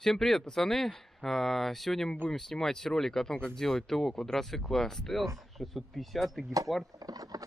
Всем привет, пацаны! А, сегодня мы будем снимать ролик о том, как делать ТО квадроцикла Stealth 650 и Гепард.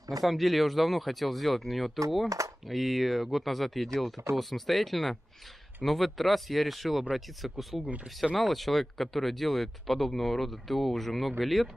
На самом деле я уже давно хотел сделать на него ТО, и год назад я делал это ТО самостоятельно. Но в этот раз я решил обратиться к услугам профессионала, человека, который делает подобного рода ТО уже много лет,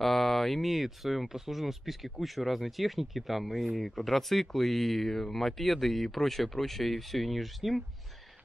а, имеет в своем послужном списке кучу разной техники, там и квадроциклы, и мопеды, и прочее, прочее, и все, и ниже с ним.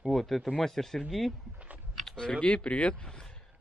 Вот, это мастер Сергей. Привет. Сергей, привет.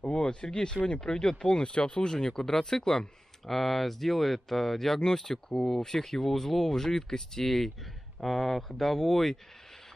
Вот, Сергей сегодня проведет полностью обслуживание квадроцикла, а, сделает а, диагностику всех его узлов, жидкостей, а, ходовой,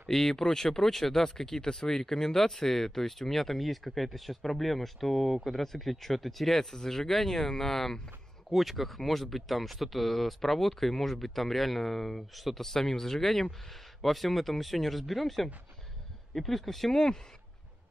и прочее, прочее, даст какие-то свои рекомендации. То есть у меня там есть какая-то сейчас проблема, что в квадроцикле что-то теряется зажигание на кочках, может быть там что-то с проводкой, может быть там реально что-то с самим зажиганием. Во всем этом мы сегодня разберемся. И плюс ко всему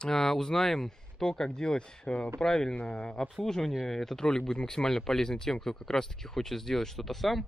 а, узнаем то, как делать а, правильно обслуживание. Этот ролик будет максимально полезен тем, кто как раз таки хочет сделать что-то сам.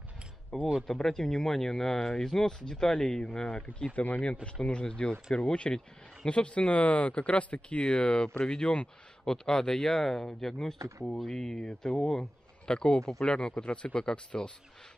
Вот, обратим внимание на износ деталей, на какие-то моменты, что нужно сделать в первую очередь. Ну, собственно, как раз-таки э, проведем от А до Я диагностику и ТО такого популярного квадроцикла, как Stealth.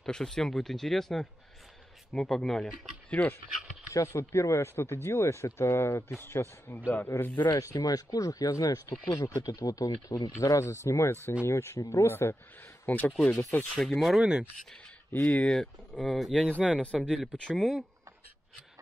Так что всем будет интересно. Мы погнали. Сереж, сейчас вот первое, что ты делаешь, это ты сейчас да. разбираешь, снимаешь кожух. Я знаю, что кожух этот вот он, он зараза снимается не очень просто. Да. Он такой достаточно геморройный. И э, я не знаю на самом деле почему,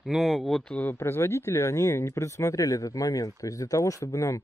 но вот э, производители, они не предусмотрели этот момент. То есть для того, чтобы нам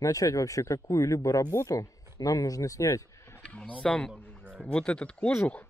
начать вообще какую-либо работу, нам нужно снять много, сам много вот этот кожух,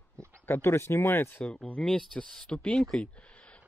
который снимается вместе с ступенькой,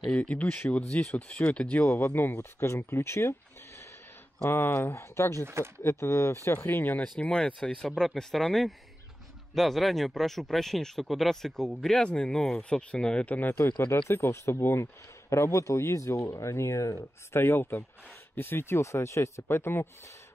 идущий вот здесь вот все это дело в одном, вот скажем, ключе. А, также эта вся хрень, она снимается и с обратной стороны. Да, заранее прошу прощения, что квадроцикл грязный, но, собственно, это на той квадроцикл, чтобы он работал, ездил, а не стоял там и светился от счастья. Поэтому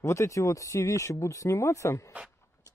вот эти вот все вещи будут сниматься,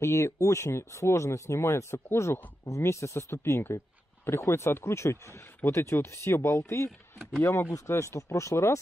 и очень сложно снимается кожух вместе со ступенькой. Приходится откручивать вот эти вот все болты. И я могу сказать, что в прошлый раз,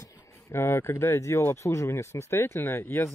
э, когда я делал обслуживание самостоятельно, я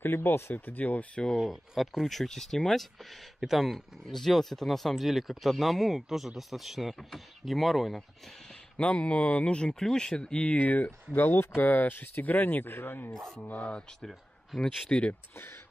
колебался это дело все откручивать и снимать. И там сделать это на самом деле как-то одному тоже достаточно геморройно. Нам э, нужен ключ и головка шестигранник. Шестигранник на 4. На 4.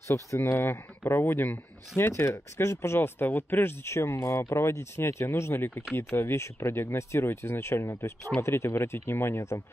Собственно, проводим снятие. Скажи, пожалуйста, вот прежде чем э, проводить снятие, нужно ли какие-то вещи продиагностировать изначально? То есть посмотреть, обратить внимание там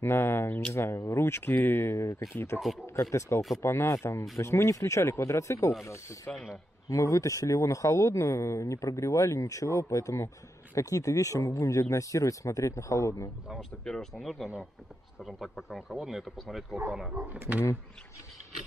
на, не знаю, ручки какие-то, как ты сказал, капана там. То есть мы не включали квадроцикл. Да, да, специально. Мы вытащили его на холодную, не прогревали ничего, поэтому какие-то вещи мы будем диагностировать, смотреть на холодную. Потому что первое, что нужно, ну, скажем так, пока он холодный, это посмотреть клапана. Mm.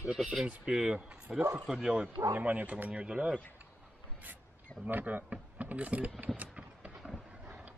Это, в принципе, редко кто делает, внимание этому не уделяют. Однако, если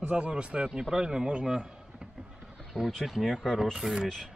зазоры стоят неправильно, можно получить нехорошую вещь.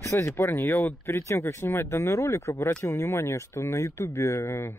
Кстати, парни, я вот перед тем, как снимать данный ролик, обратил внимание, что на ютубе э,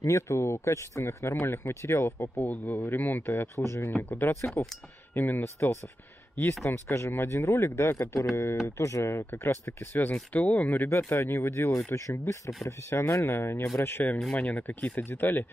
нету качественных нормальных материалов по поводу ремонта и обслуживания квадроциклов, именно стелсов. Есть там, скажем, один ролик, да, который тоже как раз-таки связан с ТО, но ребята, они его делают очень быстро, профессионально, не обращая внимания на какие-то детали.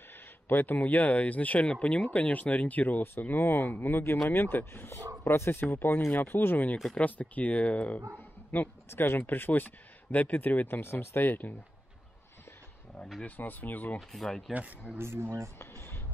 Поэтому я изначально по нему, конечно, ориентировался, но многие моменты в процессе выполнения обслуживания как раз-таки, ну, скажем, пришлось допетривать там самостоятельно. Так, здесь у нас внизу гайки любимые.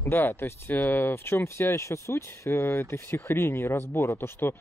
Да, то есть э, в чем вся еще суть э, этой всей хрени разбора, то что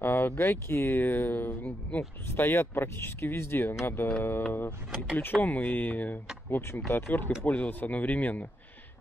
э, гайки э, ну, стоят практически везде, надо и ключом, и, в общем-то, отверткой пользоваться одновременно.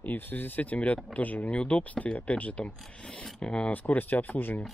И в связи с этим ряд тоже неудобств и, опять же, там, э, скорости обслуживания.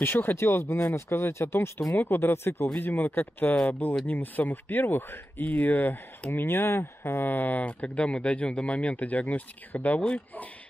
Еще хотелось бы, наверное, сказать о том, что мой квадроцикл, видимо, как-то был одним из самых первых. И э, у меня, э, когда мы дойдем до момента диагностики ходовой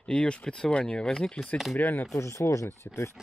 и ее шприцевания, возникли с этим реально тоже сложности. То есть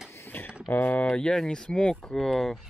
я не смог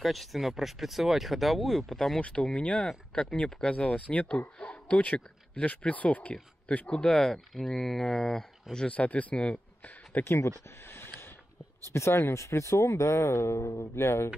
качественно прошприцевать ходовую, потому что у меня, как мне показалось, нету точек для шприцовки. То есть куда э, уже, соответственно, таким вот специальным шприцом, да, для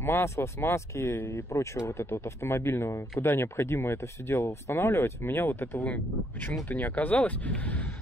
масло, смазки и прочего вот это вот автомобильного, куда необходимо это все дело устанавливать, у меня вот этого почему-то не оказалось.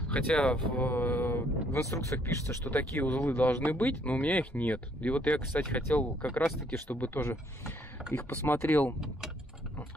Хотя в, в инструкциях пишется, что такие узлы должны быть, но у меня их нет. И вот я, кстати, хотел как раз-таки, чтобы тоже их посмотрел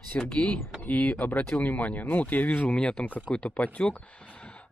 Сергей и обратил внимание. Ну вот я вижу, у меня там какой-то потек.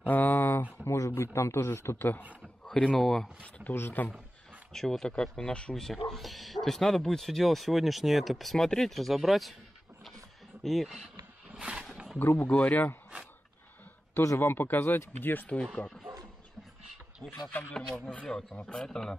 А, может быть, там тоже что-то хреново, что-то уже там чего-то как-то на шусе. То есть надо будет все дело сегодняшнее это посмотреть, разобрать и, грубо говоря, тоже вам показать, где, что и как. Их на самом деле можно сделать самостоятельно.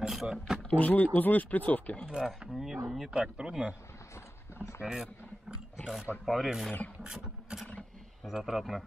Это... Узлы, узлы шприцовки. Да, не, не так трудно. Скорее, скажем так, по времени затратно.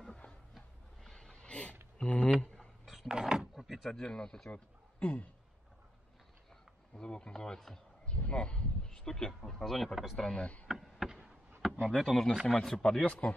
Угу. Купить отдельно вот эти вот забыл как называется. Ну, штуки, на зоне такой странная. Но для этого нужно снимать всю подвеску.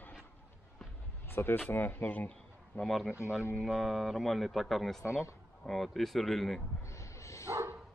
Соответственно, нужен нормальный, нормальный токарный станок вот, и сверлильный.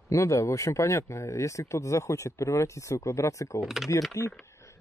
Ну да, в общем, понятно. Если кто-то захочет превратить свой квадроцикл в BRP,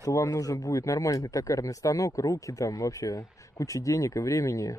то вам нужен будет нормальный токарный станок, руки там, вообще куча денег и времени.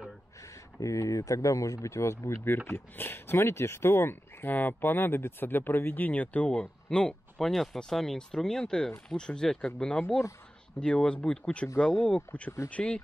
И тогда, может быть, у вас будет BRP. Смотрите, что а, понадобится для проведения ТО. Ну, понятно, сами инструменты. Лучше взять как бы набор, где у вас будет куча головок, куча ключей.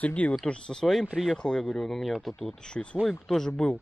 Сергей вот тоже со своим приехал. Я говорю, у меня тут вот еще и свой тоже был.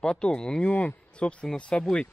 Потом у него, собственно, с собой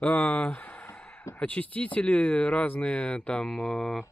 э, очистители разные, там э,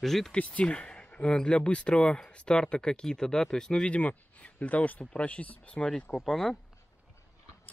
жидкости для быстрого старта какие-то, да. То есть, ну, видимо, для того, чтобы прочистить, посмотреть клапана.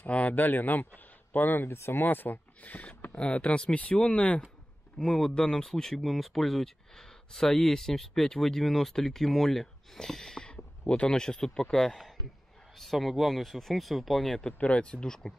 А далее нам понадобится масло а, трансмиссионное. Мы вот в данном случае будем использовать SAE 75V90 Ликвимолли. Вот оно сейчас тут пока самую главную свою функцию выполняет, подпирает сидушку.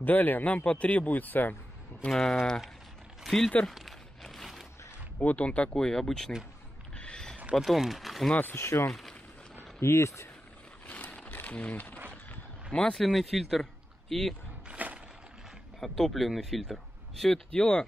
Далее нам потребуется э, фильтр. Вот он такой обычный. Потом у нас еще есть масляный фильтр и топливный фильтр. Все это дело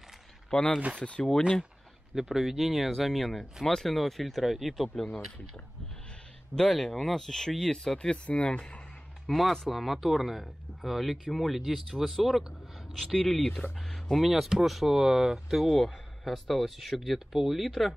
понадобится сегодня для проведения замены масляного фильтра и топливного фильтра. Далее у нас еще есть, соответственно, масло моторное Ликвимоли 10В40 4 литра. У меня с прошлого ТО осталось еще где-то пол-литра.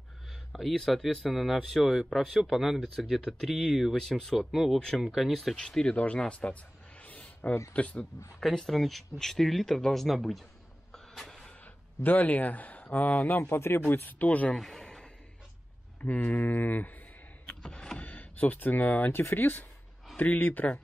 И, соответственно, на все и про все понадобится где-то 3 800. Ну, в общем, канистра 4 должна остаться. Э, то есть канистра на 4 литра должна быть. Далее а, нам потребуется тоже, собственно, антифриз 3 литра.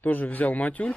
Тоже взял матюль.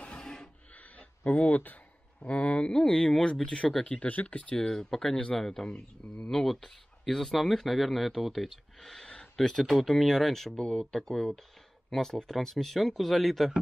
Вот. Ну и может быть еще какие-то жидкости, пока не знаю, там, ну вот из основных, наверное, это вот эти. То есть это вот у меня раньше было вот такое вот масло в трансмиссионку залито.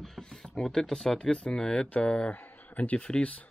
Вот это, соответственно, это антифриз,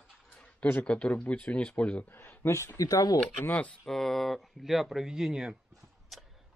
тоже который будет сегодня использован. Значит, итого, у нас э, для проведения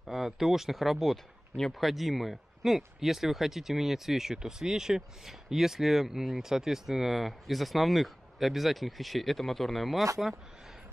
э, ТОшных работ необходимы, ну, если вы хотите менять свечи, то свечи. Если, соответственно, из основных и обязательных вещей это моторное масло,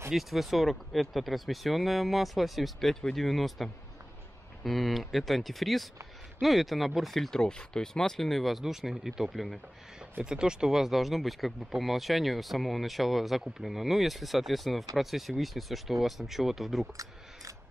10В40 это трансмиссионное масло, 75В90 это антифриз, ну и это набор фильтров, то есть масляный, воздушный и топливный. Это то, что у вас должно быть как бы по умолчанию с самого начала закуплено. Ну, если, соответственно, в процессе выяснится, что у вас там чего-то вдруг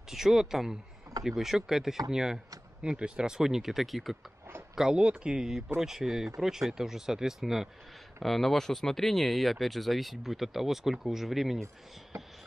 течет, там, либо еще какая-то фигня, ну, то есть расходники такие, как колодки и прочее, и прочее, это уже, соответственно, на ваше усмотрение, и, опять же, зависеть будет от того, сколько уже времени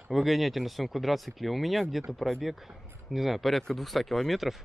вы гоняете на своем квадроцикле. У меня где-то пробег, не знаю, порядка 200 километров,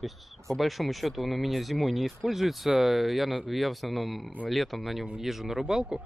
то есть, по большому счету, он у меня зимой не используется. Я, я в основном летом на нем езжу на рыбалку.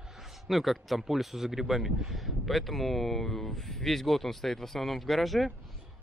Ну и как-то там по лесу за грибами. Поэтому весь год он стоит в основном в гараже.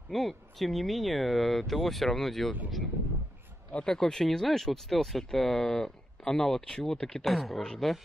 Ну, тем не менее, ТО все равно делать нужно. А так вообще не знаешь, вот стелс это аналог чего-то китайского же, да?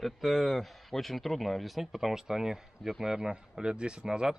Это очень трудно объяснить, потому что они где-то, наверное, лет 10 назад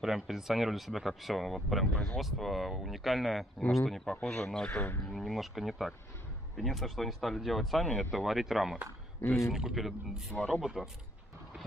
прям позиционировали себя как все, вот прям производство уникальное, ни на что не похоже, но это немножко не так. Единственное, что они стали делать сами, это варить рамы. То есть они купили два робота.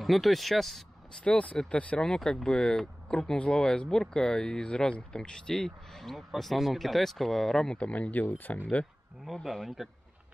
Ну, то есть сейчас стелс это все равно как бы крупноузловая сборка из разных там частей. Ну, в основном китайского, а раму там они делают сами, да? Ну да, они как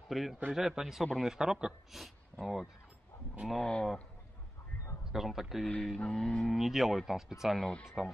приезжают, они собранные в коробках. Вот. Но, скажем так, и не делают там специально вот там,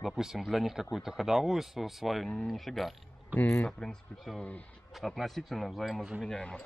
допустим, для них какую-то ходовую свою, нифига. Mm-hmm. Это, в принципе, все относительно взаимозаменяемо.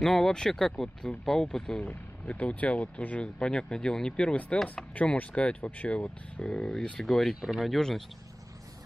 Ну а вообще как вот по опыту это у тебя вот уже, понятное дело, не первый стелс. Что можешь сказать вообще, вот, э, если говорить про надежность?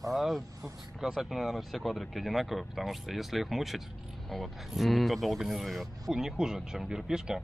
А тут касательно, наверное, все квадрики одинаковые, потому что если их мучить, вот, mm-hmm. никто долго не живет. Не хуже, чем бирпишки.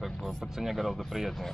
Как бы по цене гораздо приятнее.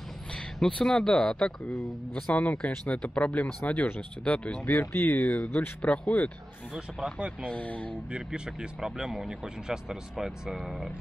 Ну, цена, да. А так, э, в основном, конечно, это проблема с надежностью, да. То есть ну, BRP да. дольше проходит. Дольше проходит, но у BRP-шек есть проблема. У них очень часто рассыпается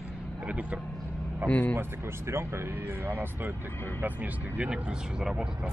редуктор там mm. пластиковая шестеренка, и она стоит как космических денег, плюс еще заработать там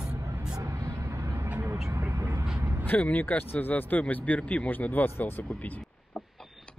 не очень прикольно. Мне кажется, за стоимость BRP можно два стелса купить.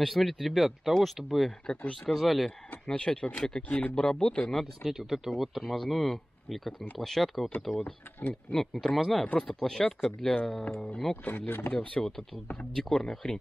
Значит, смотрите, ребят, для того, чтобы, как уже сказали, начать вообще какие-либо работы, надо снять вот эту вот тормозную, или как там, площадка вот эта вот, ну, ну не тормозная, а просто площадка для ног, там, для, для всего вот эта вот декорная хрень.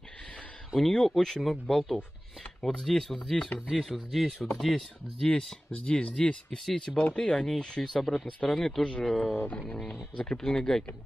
У нее очень много болтов. Вот здесь, вот здесь, вот здесь, вот здесь, вот здесь, вот здесь, здесь, здесь. И все эти болты, они еще и с обратной стороны тоже закреплены гайками.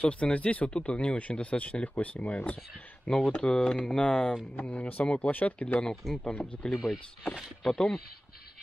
Собственно, здесь вот тут они очень достаточно легко снимаются. Но вот э, на самой площадке для ног, ну там заколебайтесь. Потом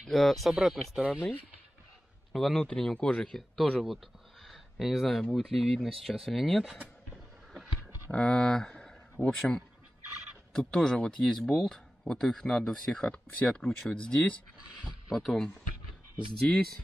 э, с обратной стороны, во внутреннем кожухе, тоже вот, я не знаю, будет ли видно сейчас или нет. А, в общем, тут тоже вот есть болт вот их надо всех от, все откручивать здесь, потом здесь,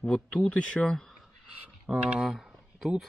вот тут еще, а, тут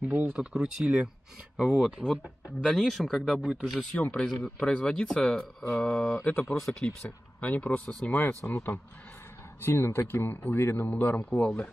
болт открутили. Вот, вот в дальнейшем, когда будет уже съем производиться, а, это просто клипсы. Они просто снимаются, ну там, сильным таким уверенным ударом кувалды.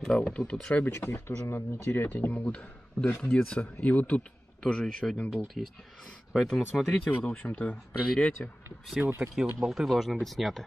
Да, вот тут вот шайбочки, их тоже надо не терять, они могут куда-то деться. И вот тут тоже еще один болт есть. Поэтому смотрите, вот, в общем-то, проверяйте. Все вот такие вот болты должны быть сняты,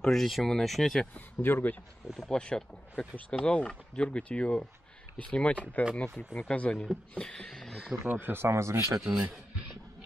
прежде чем вы начнете дергать эту площадку. Как я уже сказал, дергать ее и снимать это одно только наказание. Вот это вообще самый замечательный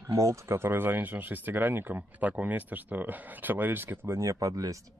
болт, который завинчен шестигранником в таком месте, что человечески туда не подлезть.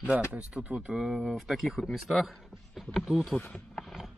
Да, то есть тут вот э, в таких вот местах, вот тут вот,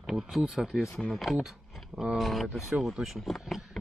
вот тут, соответственно, тут, э, это все вот очень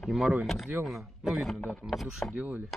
геморройно сделано. Ну, видно, да, там от души делали.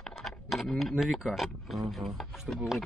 На века. Ага. Чтобы вот,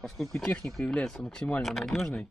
поскольку техника является максимально надежной,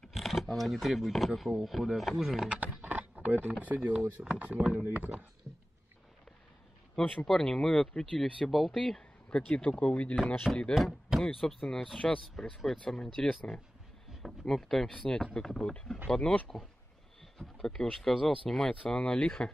она не требует никакого ухода и обслуживания, поэтому все делалось вот максимально на века. В общем, парни, мы открутили все болты, какие только увидели, нашли, да? Ну и, собственно, сейчас происходит самое интересное. Мы пытаемся снять вот эту вот подножку. Как я уже сказал, снимается она лихо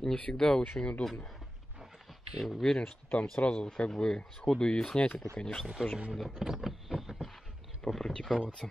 не всегда очень удобно. Я уверен, что там сразу как бы сходу ее снять, это, конечно, тоже надо попрактиковаться.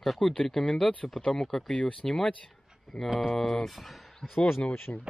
Какую-то рекомендацию по тому, как ее снимать, э, сложно очень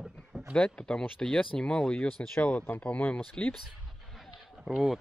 дать, потому что я снимал ее сначала там, по-моему, с клипс, вот,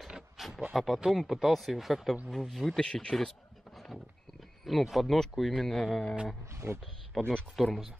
а потом пытался ее как-то вытащить через ну, подножку именно вот подножку тормоза.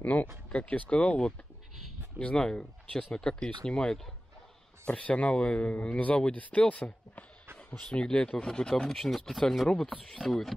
Ну, как я сказал, вот не знаю, честно, как ее снимают профессионалы на заводе стелса. Может, у них для этого какой-то обученный специальный робот существует.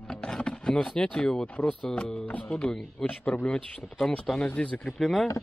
Но снять ее вот просто сходу очень проблематично, потому что она здесь закреплена,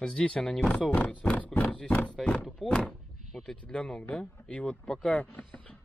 здесь она не высовывается, поскольку здесь стоит упор, вот эти для ног, да, и вот пока э,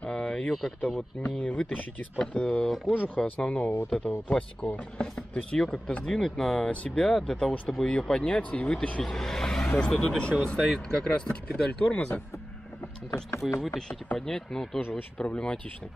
ее как-то вот не вытащить из-под э, кожуха основного вот этого пластикового, то есть ее как-то сдвинуть на себя для того, чтобы ее поднять и вытащить, потому что тут еще вот стоит как раз-таки педаль тормоза, то, чтобы ее вытащить и поднять, ну, тоже очень проблематично.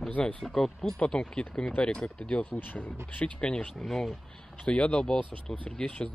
Не знаю, если у кого-то будут потом какие-то комментарии, как это делать лучше, пишите, конечно, но что я долбался, что Сергей сейчас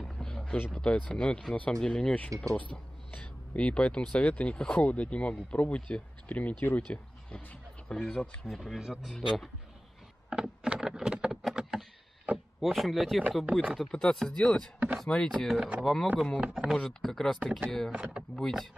тоже пытается, но это на самом деле не очень просто. И поэтому совета никакого дать не могу. Пробуйте, экспериментируйте. Повезет, не повезет. Да. В общем, для тех, кто будет это пытаться сделать, смотрите, во многом может как раз таки быть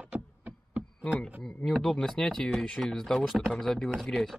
ну, неудобно снять ее еще из-за того, что там забилась грязь.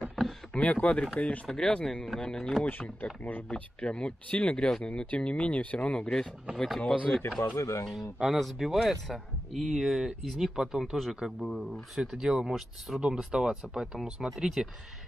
У меня квадрик, конечно, грязный, ну, наверное, не очень, так, может быть, прям сильно грязный, но тем не менее, все равно грязь в эти ну, пазы. эти пазы, да. Она забивается, и э, из них потом тоже, как бы, все это дело может с трудом доставаться. Поэтому смотрите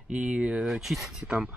и э, чистите там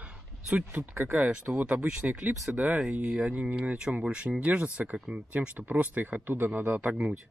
Суть тут какая, что вот обычные клипсы, да, и они ни на чем больше не держатся, как тем, что просто их оттуда надо отогнуть.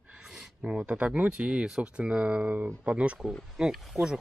Вот, отогнуть и, собственно, подножку, ну, кожух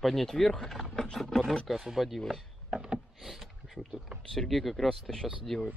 поднять вверх, чтобы подножка освободилась. В общем, тут Сергей как раз это сейчас делает.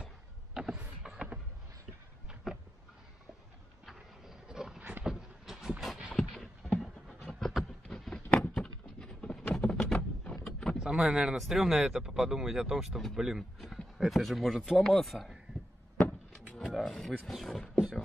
Самое, наверное, стрёмное это подумать о том, что, блин, это же может сломаться. Да, выскочило. Все,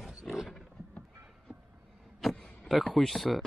Так хочется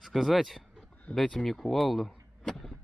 сказать, дайте мне кувалду,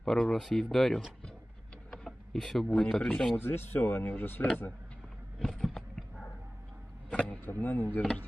пару раз ей вдарю, и все будет они, отлично. Причем вот здесь все, они уже слезли. Вот одна не держит.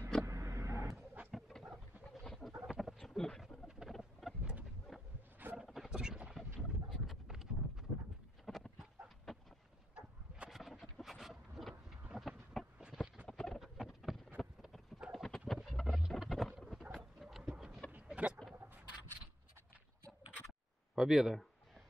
Победа.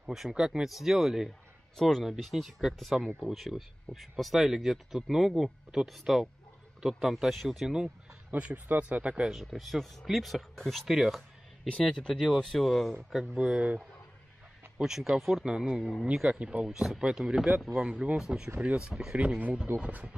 В общем, как мы это сделали, сложно объяснить, как-то само получилось. В общем, поставили где-то тут ногу, кто-то встал, кто-то там тащил, тянул. В общем, ситуация такая же. То есть все в клипсах, в штырях. И снять это дело все как бы очень комфортно, ну, никак не получится. Поэтому, ребят, вам в любом случае придется этой хрени мут дохаться.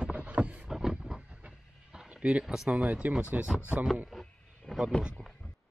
Теперь основная тема снять саму подножку.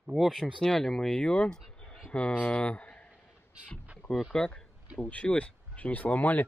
В общем, сняли мы ее. Кое-как получилось, еще не сломали.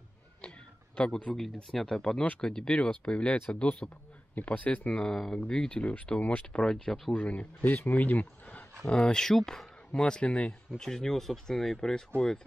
Так вот выглядит снятая подножка. Теперь у вас появляется доступ непосредственно к двигателю, что вы можете проводить обслуживание. Здесь мы видим э, щуп масляный, через него, собственно, и происходит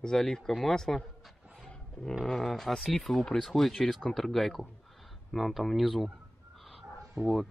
заливка масла, э, а слив его происходит через контргайку. Нам там внизу вот.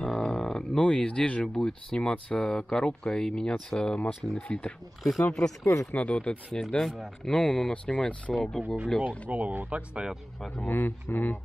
А, ну и здесь же будет сниматься коробка и меняться масляный фильтр. То есть нам просто кожух надо вот это снять, да? Да. Ну, он у нас снимается, слава богу, в лед. Головы вот так стоят, поэтому... Mm -hmm.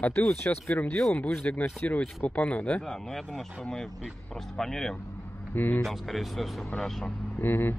А ты вот сейчас первым делом будешь диагностировать клапана, да? Да, но я думаю, что мы их просто померяем. Mm -hmm. И там, скорее всего, все хорошо. Mm -hmm.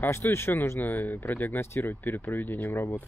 А что еще нужно продиагностировать перед проведением работы?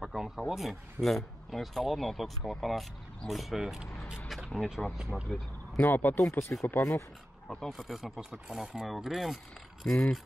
Пока он холодный? Да. Ну, из холодного только клапана больше нечего смотреть. Ну а потом после клапанов? Потом, соответственно, после клапанов мы его греем, mm.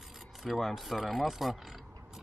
сливаем старое масло.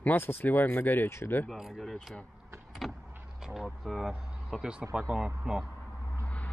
Масло сливаем на горячую, да? Да, на горячую. Вот, э, соответственно, пока, он, ну,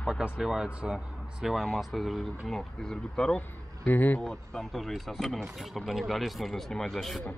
пока сливается, сливаем масло из, ну, из редукторов. Угу. Вот, там тоже есть особенности, чтобы до них долезть, нужно снимать защиту.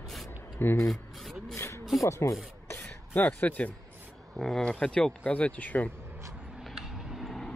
Угу. Ну, посмотрим. Да, кстати, хотел показать еще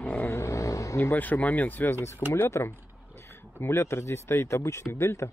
Э, небольшой момент, связанный с аккумулятором. Аккумулятор здесь стоит обычный дельта.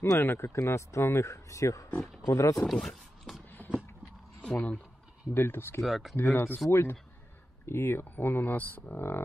Ну, наверное, как и на основных всех квадроциклах. Вон он, дельтовский. Так, 12 дельтовский. вольт. И он у нас...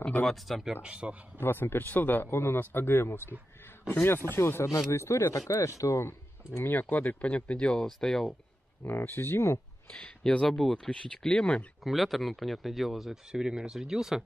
20 э, ампер часов. 20 ампер часов, да. Он у нас АГМовский. У меня случилась однажды история такая, что у меня квадрик, понятное дело, стоял э, всю зиму. Я забыл отключить клеммы. Аккумулятор, ну, понятное дело, за это все время разрядился.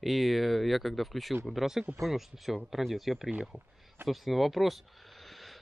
И я когда включил квадроцикл, понял, что все, трандец, я приехал. Собственно, вопрос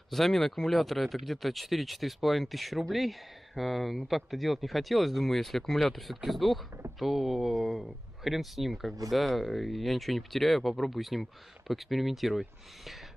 замена аккумулятора это где-то 4-4,5 тысячи рублей. А, ну, так-то делать не хотелось. Думаю, если аккумулятор все-таки сдох, то хрен с ним, как бы, да, я ничего не потеряю, попробую с ним поэкспериментировать.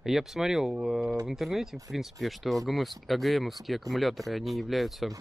Я посмотрел э, в интернете, в принципе, что АГМовские аккумуляторы, они являются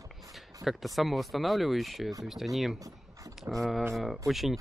как-то самовосстанавливающие, то есть они э, очень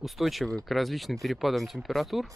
устойчивы к различным перепадам температур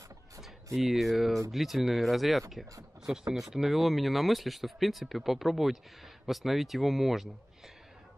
и э, длительной разрядке. Собственно, что навело меня на мысли, что в принципе попробовать восстановить его можно.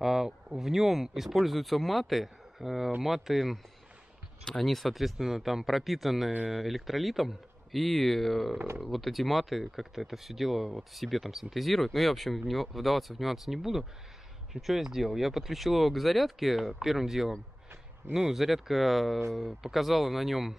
А в нем используются маты. Э, маты, они, соответственно, там пропитаны электролитом, и э, вот эти маты как-то это все дело вот в себе там синтезируют. Но я, в общем, вдаваться в нюансы не буду. Общем, что я сделал? Я подключил его к зарядке первым делом. Ну, зарядка показала на нем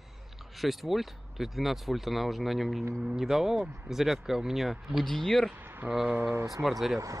6 вольт, то есть 12 вольт она уже на нем не давала. Зарядка у меня Goodyear, э, смарт-зарядка.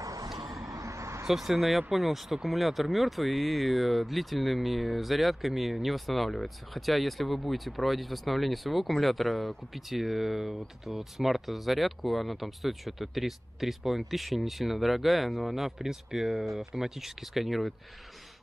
Собственно, я понял, что аккумулятор мертвый и э, длительными зарядками не восстанавливается. Хотя, если вы будете проводить восстановление своего аккумулятора, купите э, вот эту вот смарт-зарядку, она там стоит что-то 3,5 тысячи, не сильно дорогая, но она, в принципе, автоматически сканирует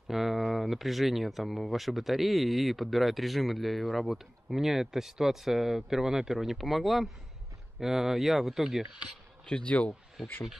э, напряжение там вашей батареи и подбирает режимы для ее работы. У меня эта ситуация первонаперво не помогла. Я в итоге что сделал? В общем,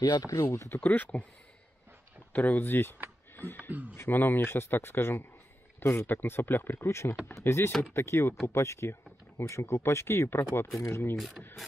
я открыл вот эту крышку, которая вот здесь. В общем, она у меня сейчас, так скажем, тоже так на соплях прикручена. И здесь вот такие вот колпачки. В общем, колпачки и прокладка между ними.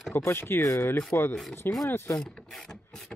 Колпачки легко снимаются.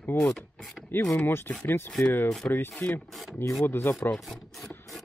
Вот. И вы можете, в принципе, провести его до заправки.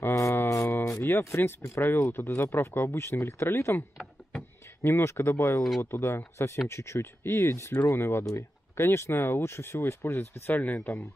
А, я, в принципе, провел эту дозаправку обычным электролитом. Немножко добавил его туда, совсем чуть-чуть. И дистиллированной водой. Конечно, лучше всего использовать специальные там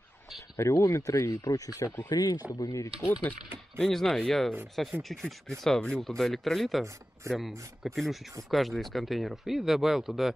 ареометры и прочую всякую хрень, чтобы мерить плотность. Я не знаю, я совсем чуть-чуть шприца влил туда электролита, прям капелюшечку в каждый из контейнеров, и добавил туда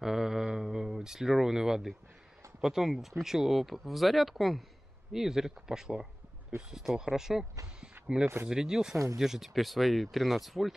э, дистиллированной воды. Потом включил его в зарядку, и зарядка пошла. То есть стало хорошо. Аккумулятор зарядился, держит теперь свои 13 вольт,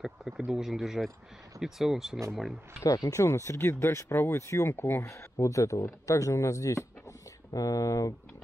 как, как и должен держать. И в целом все нормально. Так, ну что у нас, Сергей дальше проводит съемку вот это вот. Также у нас здесь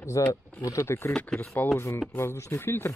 за вот этой крышкой расположен воздушный фильтр,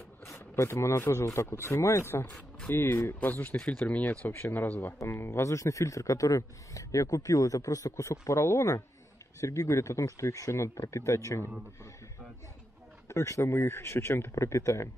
поэтому она тоже вот так вот снимается, и воздушный фильтр меняется вообще на раз-два. Воздушный фильтр, который я купил, это просто кусок поролона. Сергей говорит о том, что их еще надо пропитать чем-нибудь. Так что мы их еще чем-то пропитаем.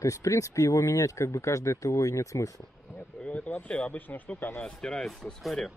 То есть, в принципе, его менять как бы каждое ТО и нет смысла. Нет, это вообще обычная штука, она стирается с ферри,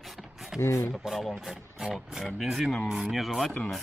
mm. это поролонка. Вот. Э, бензином нежелательно,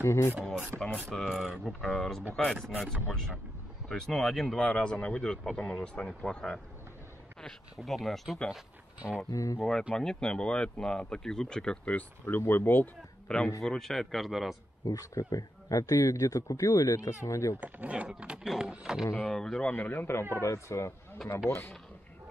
mm-hmm. вот, потому что губка разбухает, становится больше. То есть, ну, один-два раза она выдержит, потом уже станет плохая. Удобная штука. Вот. Mm. Бывает магнитная, бывает на таких зубчиках, то есть любой болт прям mm. выручает каждый раз. Ужас какой. А ты где-то купил или это самоделка? Нет, это купил. Mm. Это в Леруа Мерлен прям продается набор.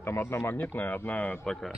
Там одна магнитная, одна такая.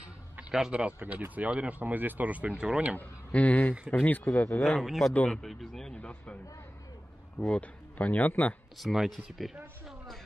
Каждый раз пригодится. Я уверен, что мы здесь тоже что-нибудь уроним. Угу. Вниз куда-то, да? Да, вниз Поддон. куда-то, и без нее не достанем. Вот. Понятно? Знаете теперь.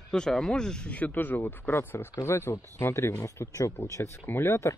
Слушай, а можешь еще тоже вот вкратце рассказать? Вот смотри, у нас тут что получается аккумулятор.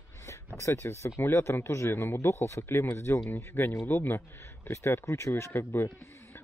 Кстати, с аккумулятором тоже я намудохался, клеммы сделаны нифига неудобно. То есть ты откручиваешь как бы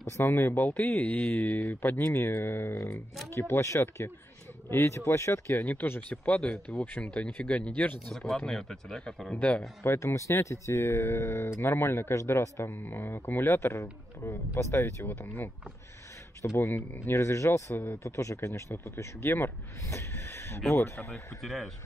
основные болты и под ними э, такие площадки и эти площадки, они тоже все падают, в общем-то, нифига не держатся. Закладные поэтому... вот эти, да, которые? Да, поэтому снять эти э, нормально каждый раз там э, аккумулятор, поставить его там, ну, чтобы он не разряжался, это тоже, конечно, тут еще гемор. Гемор, вот. когда их потеряешь,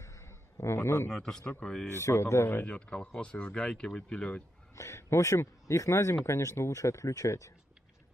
а, вот ну, одну эту штуку, и все, потом да. уже идет колхоз из гайки выпиливать. В общем, их на зиму, конечно, лучше отключать.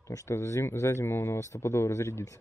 Потому что за, зим, за зиму он у нас стопудово разрядится.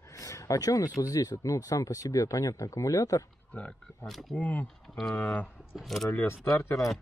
А что у нас вот здесь? Вот, ну, сам по себе, понятно, аккумулятор. Так, аккум, э, реле стартера.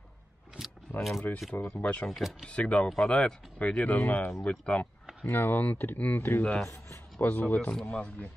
На нем же висит вот в бочонке. Всегда выпадает. По идее, должна mm. быть там. А, внутри, внутри да. вот пазу в этом. мозги.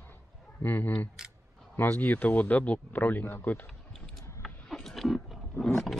Угу. Мозги это вот, да, блок управления да. какой-то.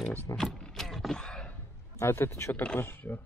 Ясно. А это что такое? Все.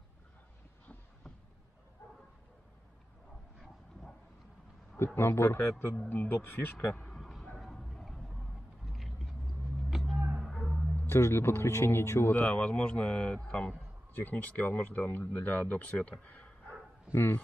Какой-то набор. Какая-то доп. фишка. Тоже для подключения ну, чего-то. Да, возможно, там технически, возможно, там для доп. света. Mm.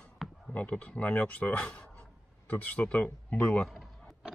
Но тут намек, что тут что-то было.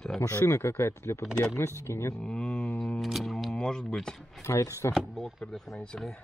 Так, Машина а... какая-то для поддиагностики, нет? Может быть. А это что? Блок предохранителей.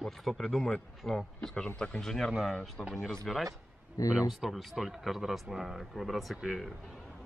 Вот кто придумает, ну, скажем так, инженерно, чтобы не разбирать, Mm-hmm. Прям столько, столько каждый раз на квадроцикле.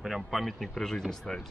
Прям памятник при жизни ставить.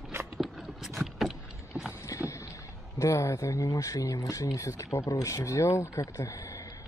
Да, это не машине. Машине все-таки попроще взял как-то.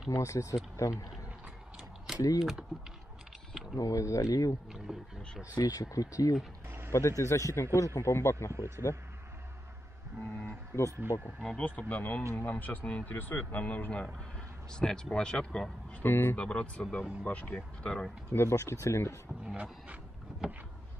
Маслица там слил. Новое залил. Свечу крутил. Под этим защитным кожухом, по-моему, бак находится, да? Доступ к баку. Ну, доступ, да, но он нам сейчас не интересует. Нам нужно снять площадку, чтобы mm. добраться до башки второй. До башки цилиндров. Да.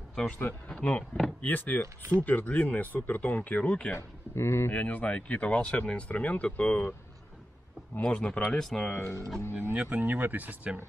Потому что, ну, если супер длинные, супер тонкие руки, Мгм. я не знаю, какие-то волшебные инструменты, то можно пролезть, но это не в этой системе.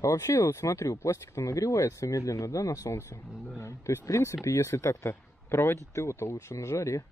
А вообще, вот смотри, пластик-то нагревается медленно, да, на солнце? Да. То есть, в принципе, если так-то проводить ТО, то лучше на жаре.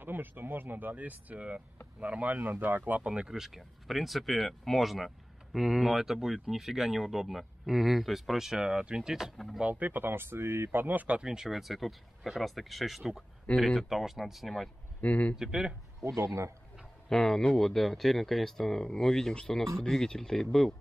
Подумать, что можно долезть э, нормально до клапанной крышки. В принципе, можно, Мгм. но это будет нифига неудобно. Мгм. То есть проще отвинтить болты, потому что и подножка отвинчивается, и тут как раз таки 6 штук, треть Мгм. от того, что надо снимать. Мгм. Теперь удобно. А, ну вот, да. Теперь наконец-то мы видим, что у нас тут двигатель-то и был.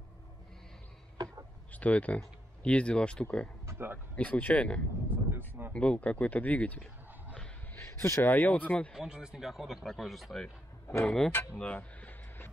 Что это? Ездила штука Так, не случайно. соответственно. Был какой-то двигатель. Слушай, а я он, вот смотрю. он же на снегоходах такой же стоит. Да? Да.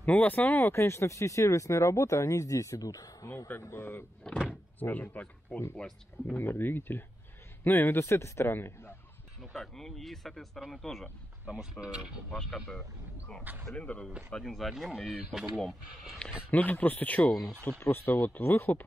Ну, в основном, конечно, все сервисные работы, они здесь идут. Ну, как бы, скажем так, под пластиком. Номер двигателя. Ну, я имею в виду с этой стороны. Да. Ну как, ну и с этой стороны тоже. Потому что башка-то, ну, цилиндр один за одним и под углом. Ну, тут просто что у нас? Тут просто вот выхлоп,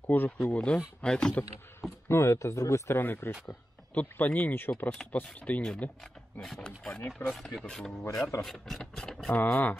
кожух его, да? А это что? Ну, это с другой стороны крышка. Тут по ней ничего, по, су- по сути-то и нет, да? Нет, под ней как раз таки этот вариатор. А,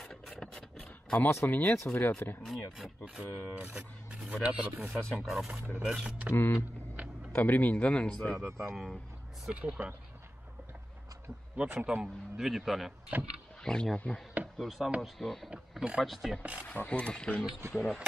а масло меняется в вариаторе? Нет, нет, тут э, как вариатор это не совсем коробка передач. М, Там ремень, да, наверное, Да, стоит? да, там цепуха. В общем, там две детали. Понятно. То же самое, что, ну почти, похоже, что и на скутерах.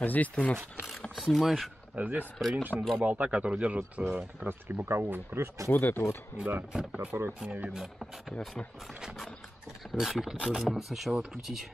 А здесь ты у нас снимаешь А здесь привинчены два болта, которые держат э, как раз таки боковую крышку. вот это вот. Да, которых не видно. Ясно. Короче, их тут тоже надо сначала открутить.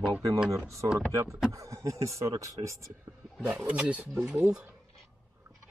Болты номер 45 и 46. Да, вот здесь был болт.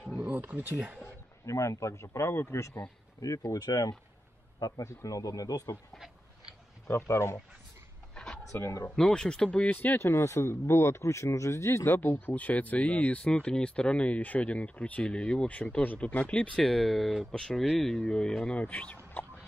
Мы его открутили. Снимаем также правую крышку и получаем относительно удобный доступ ко второму цилиндру. Ну, в общем, чтобы ее снять, у нас был откручен уже здесь, да, болт получается, и с внутренней стороны еще один открутили. И, в общем, тоже тут на клипсе э, пошевелили ее, и она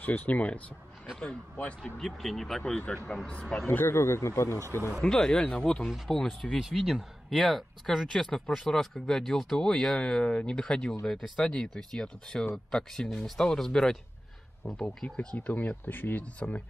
все снимается. Это пластик гибкий, не такой, как там с Ну, подложкой. какой, как на подножке, да. Ну да, реально, вот он полностью весь виден. Я скажу честно, в прошлый раз, когда делал ТО, я э, не доходил до этой стадии, то есть я тут все так сильно не стал разбирать. Вон пауки какие-то у меня тут еще ездят со мной.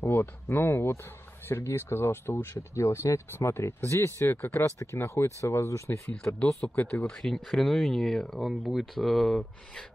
Вот, ну вот, Сергей сказал, что лучше это дело снять, посмотреть. Здесь э, как раз таки находится воздушный фильтр. Доступ к этой вот хрен- хреновине, он будет э,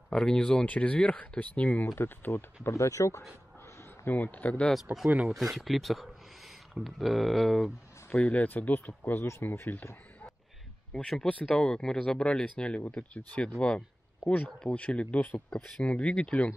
организован через верх, то есть снимем вот этот вот бардачок, вот, и тогда спокойно вот на этих клипсах э, появляется доступ к воздушному фильтру. В общем, после того, как мы разобрали и сняли вот эти все два кожуха, получили доступ ко всему двигателю,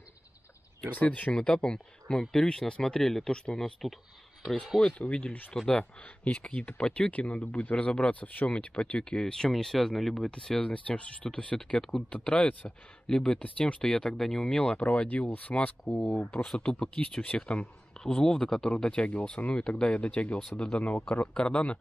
следующим этапом мы первично осмотрели то, что у нас тут происходит, увидели, что да, есть какие-то потеки, надо будет разобраться, в чем эти потеки, с чем они связаны, либо это связано с тем, что что-то все-таки откуда-то травится, либо это с тем, что я тогда не умело проводил смазку просто тупо кистью всех там узлов, до которых дотягивался, ну и тогда я дотягивался до данного кар- кардана,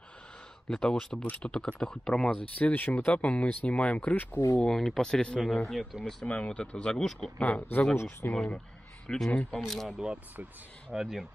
для того, чтобы что-то как-то хоть промазать. Следующим этапом мы снимаем крышку непосредственно. Нет, нет, мы снимаем вот эту заглушку. А, Ну, заглушку снимаем. можно. Ключ у Мгм. нас, по-моему, на 21.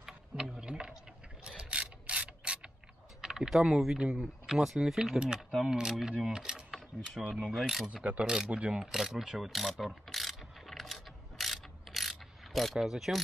И там мы увидим масляный фильтр. Нет, там мы увидим еще одну гайку, за которой будем прокручивать мотор. Так, а зачем?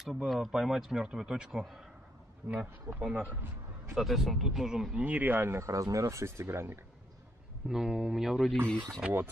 Чтобы поймать мертвую точку на клапанах. Соответственно, тут нужен нереальных размеров шестигранник. Ну, у меня вроде есть. Вот.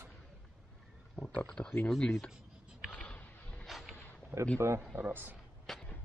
Вот так эта хрень выглядит. Это раз.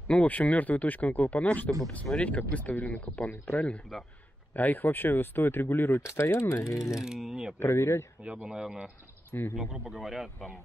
Ну, в общем, мертвая точка на клапанах, чтобы посмотреть, как выставлены клапаны, правильно? Да. А их вообще стоит регулировать постоянно или? Нет. я проверять? бы- Я бы, наверное, Мгм. ну, грубо говоря, там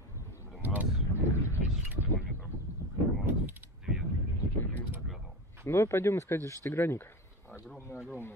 блин, раз в тысячу километров. может, две, заглядывал. Давай пойдем искать шестигранник. Огромный-огромный.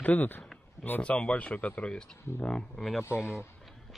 Вот этот? Ну, вот самый большой, который есть. Да. У меня, по-моему,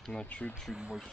на чуть-чуть больше.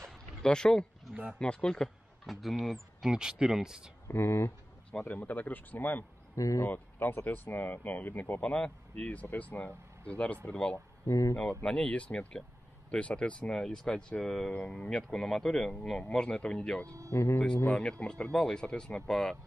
Дошел? Да. На сколько? Да на, на 14. Мгм. Смотри, мы когда крышку снимаем, Мгм. вот, там, соответственно, ну, видны клапана и, соответственно, звезда распредвала. Мгм. Вот, на ней есть метки. То есть, соответственно, искать э, метку на моторе, ну, можно этого не делать. Мгм, То есть мгм. по меткам распредвала и, соответственно, по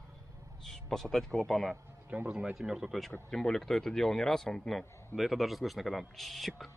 посчитать клапана. таким образом найти мертвую точку. Тем более, кто это делал не раз, он, ну, да это даже слышно, когда чик,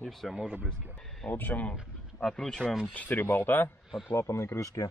и все, мы уже близки. В общем, откручиваем 4 болта от клапанной крышки.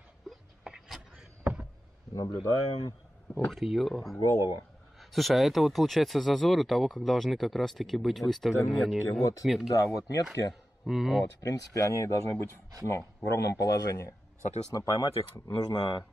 Наблюдаем. Ух ты, ё. Голову. Слушай, а это вот получается зазор у того, как должны как раз таки быть это выставлены метки. они. да? Вот, метки. Да, вот метки. Мгм. Вот, в принципе, они должны быть ну, в ровном положении. Соответственно, поймать их нужно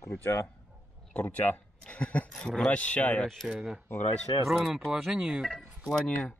крутя, крутя, вращая. Вращая, да. вращая В ровном положении в плане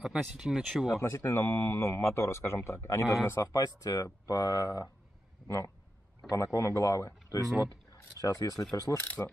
относительно чего? относительно ну, мотора, скажем так. Они Ага. должны совпасть э, по, ну, по наклону головы. То есть Мгм. вот сейчас, если прислушаться,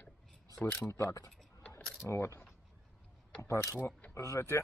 слышен такт. Вот. Пошло сжатие.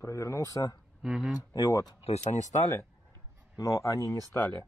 Провернулся. Мгм. И вот, то есть они стали, но они не стали.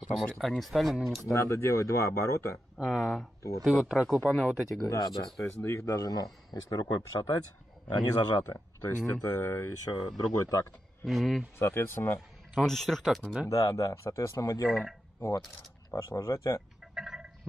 Потому что они стали, но не стали. надо делать два оборота. А, Вот, ты вот про клапана вот эти говоришь да, да, сейчас. то есть их даже, ну, если рукой пошатать, они Мгм. зажаты. То есть Мгм. это еще другой такт. Мгм. Соответственно, А он же четырехтактный, да? да, да, соответственно мы делаем, вот, пошло сжатие.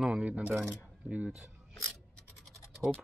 Ну, он видно, да, они двигаются. Оп.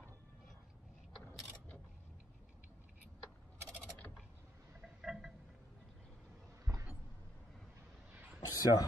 Все.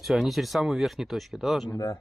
Все, они теперь в самой верхней точке да, должны? Да.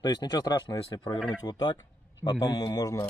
То есть ничего страшного, если провернуть вот так, потом Мгм. можно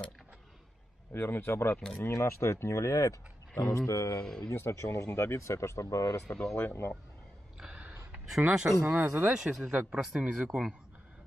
вернуть обратно. Ни на что это не влияет, потому Мгм. что единственное, чего нужно добиться, это чтобы распредвалы, ну, В общем, наша основная задача, если так простым языком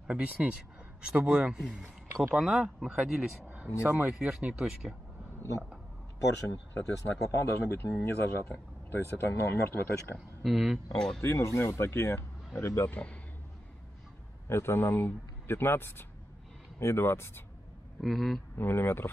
объяснить, чтобы клапана находились в не- самой верхней точке. ну, поршень, соответственно, а клапана должны быть не зажаты. То есть это, ну, мертвая точка. Вот. И нужны вот такие ребята. Это нам 15 и 20 Мгм. миллиметров.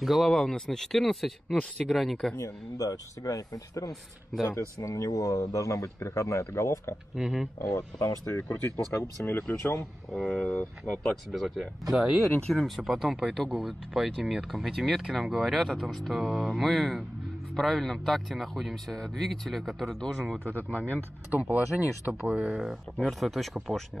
Голова у нас на 14, ну, шестигранника. Не, ну да, шестигранник на 14. Да. Соответственно, на него должна быть переходная эта головка. Мгм. Вот, потому что крутить плоскогубцами или ключом, э, ну, так себе затея. Да, и ориентируемся потом по итогу вот по этим меткам. Эти метки нам говорят о том, что мы в правильном такте находимся двигателя, который должен вот в этот момент в том положении, чтобы мертвая точка поршня.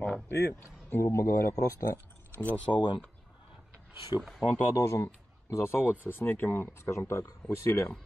да. Вот. И, грубо говоря, просто засовываем щуп. Он туда должен засовываться с неким, скажем так, усилием.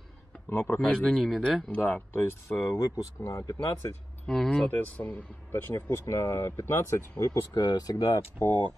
Но проходить. Между ними, да? Да, то есть э, выпуск на 15, Мгм. соответственно, точнее впуск на 15, выпуск э, всегда по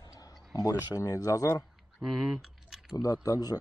больше имеет зазор. Мгм. Туда также.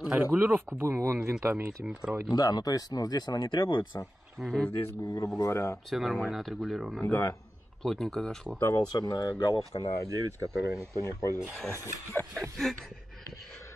А регулировку будем вон винтами этими проводить. Да, ну то есть, ну здесь она не требуется. Мгм. То есть здесь, грубо говора. Все нормально отрегулировано. э, Да, Плотненько зашло. та волшебная головка на 9, которой никто не пользуется.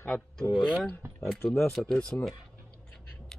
Оттуда. Оттуда, соответственно,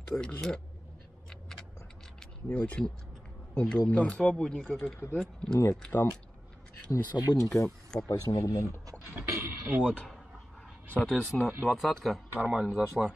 также не очень удобно. Там свободненько как-то, да? Нет, там не свободненько попасть могу. наверное. Вот. Соответственно, двадцатка нормально зашла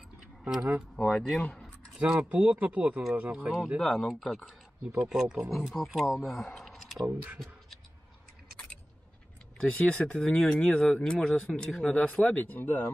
Ага. в один. То есть она плотно-плотно должна входить, ну да? да, ну как? Не попал, по-моему, Не попал, да. Повыше. То есть, если ты в нее не, за- не можешь засунуть, их Ну. надо ослабить, Да.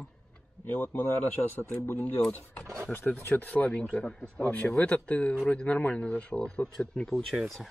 И вот мы, наверное, сейчас это и будем делать. потому что это что-то слабенько. Странно. Вообще, в этот ты вроде нормально зашел, а в тот что-то не получается.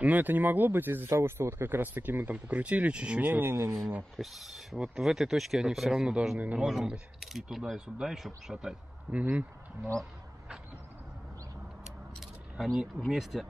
Но это не могло быть из-за того, что вот как раз таки мы там покрутили чуть-чуть. вот. Не-не-не-не. То есть, вот в этой точке они все равно должны нормально можем. быть. И туда, и сюда еще пошатать. Мгм. Но они вместе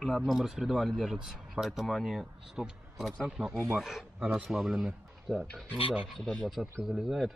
на одном распредвале держатся. Поэтому они стопроцентно оба расслаблены. Так, ну да, сюда двадцатка залезает.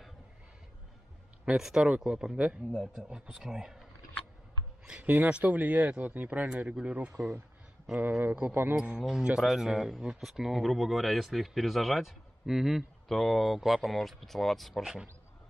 Это второй клапан, да? Да, это выпускной. И на что влияет вот неправильная регулировка э, клапанов? Ну, неправильно. выпускного. Грубо говоря, если их перезажать, Мгм. то клапан может поцеловаться с поршнем.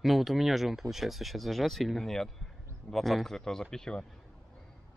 Ну вот у меня же он получается сейчас зажат сильно. Нет. Двадцатку этого запихиваю.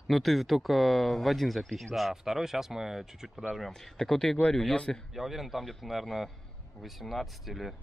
Но ты только в один запихиваешь. Да, второй сейчас мы чуть-чуть подожмем. Так вот я и говорю, я, если. я уверен, там где-то, наверное, 18 или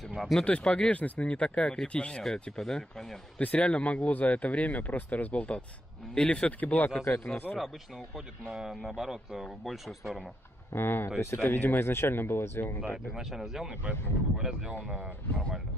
17. Ну, то есть погрешность, но не такая Ну, типа критическая, нет. типа, да? Типа нет. То есть реально могло за это время просто разболтаться. Или всё-таки была какая-то Зазор настройка? обычно уходит на, наоборот э, в большую сторону. А, то, То есть это, они- видимо, изначально было сделано. Да, так, это изначально сделано, и поэтому, грубо говоря, сделано нормально.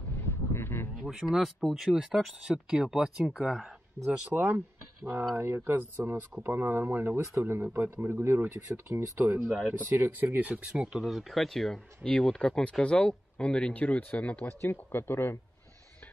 Мгм. В общем, у нас получилось так, что все-таки пластинка зашла, а, и оказывается, у нас клапана нормально выставлены, поэтому регулировать их все-таки не стоит. Да, это... Сергей, Сергей все-таки смог туда запихать ее. И вот, как он сказал, он ориентируется на пластинку, которая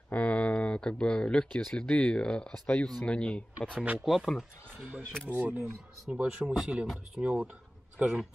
а, как бы легкие следы а, остаются на ней от самого клапана. С небольшим вот, усилием. С небольшим усилием. То есть у него вот, скажем,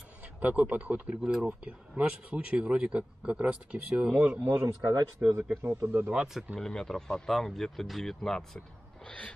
такой подход к регулировке. В нашем случае вроде как как раз таки все. Мож, можем сказать, что я запихнул туда 20 миллиметров, а там где-то 19.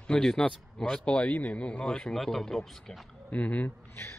Ну, 19 ну, с половиной, ну, ну, в общем, это, около это в допуске. Угу.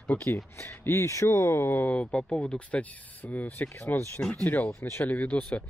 Окей. И еще по поводу, кстати, э, всяких смазочных материалов. В начале видоса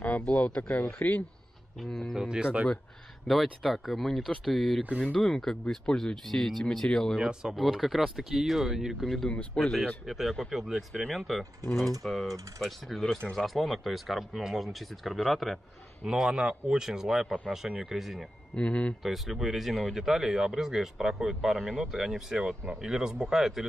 а, была вот такая вот хрень. М, вот как так- бы, давайте так, мы не то что и рекомендуем как бы использовать все эти материалы. не вот, особо вот вот. как раз таки ее не рекомендуем Это я, использовать. это я купил для эксперимента. Мгм. Это очиститель дроссельных заслонок, то есть карб- ну, можно чистить карбюраторы, но она очень злая по отношению к резине. Мгм. То есть любые резиновые детали обрызгаешь, проходит пара минут, и они все вот, ну, или разбухают, или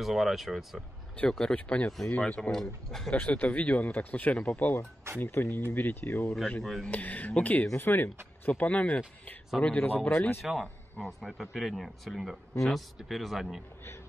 заворачиваются. Все, короче, понятно. её не Поэтому- используем. Так что это видео, оно так случайно попало. Никто не, не берите ее Как вооружение. бы не- Окей, ну смотри, с клапанами Самую вроде разобрались. Сначала, ну, это передний цилиндр. Сейчас теперь задний.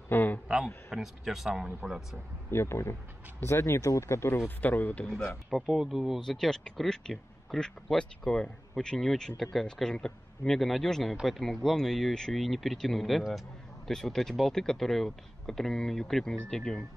А, Там, в принципе, те же самые манипуляции. я понял. Задний это вот который вот второй вот этот. Да. По поводу затяжки крышки. Крышка пластиковая, очень не очень такая, скажем так, мега надежная, поэтому главное ее еще и не перетянуть, да? То есть вот эти болты, которые вот, которыми мы ее крепим, затягиваем.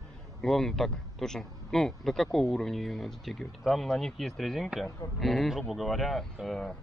Главное так тоже. Ну, до какого уровня ее надо затягивать? Там на них есть резинки, ну, Мгм. грубо говоря, э,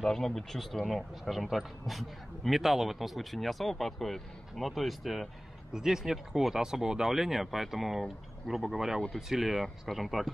должно быть чувство, ну, скажем так, металла в этом случае не особо подходит. Но то есть э, здесь нет какого-то особого давления, поэтому, грубо говоря, вот усилие, скажем так,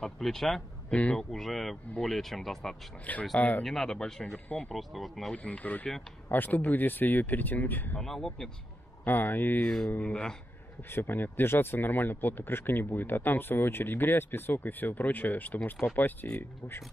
от плеча, это уже более чем достаточно. То есть А- не, не надо большим вертком, просто вот на вытянутой руке А что будет, если ее перетянуть? она лопнет. А, и Да. все понятно. Держаться нормально, плотно крышка не будет. А там, в свою очередь, грязь, песок и все прочее, что может попасть. И, в общем,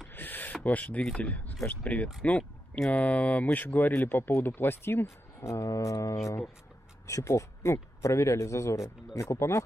ваш двигатель скажет привет. Ну, э, мы еще говорили по поводу пластин. э, Шипов. щипов. Ну, проверяли зазоры Да. на клапанах.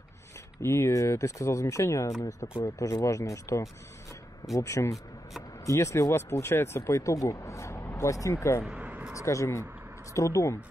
И э, ты сказал замечание одно из такое тоже важное, что, в общем, если у вас получается по итогу пластинка, скажем, с трудом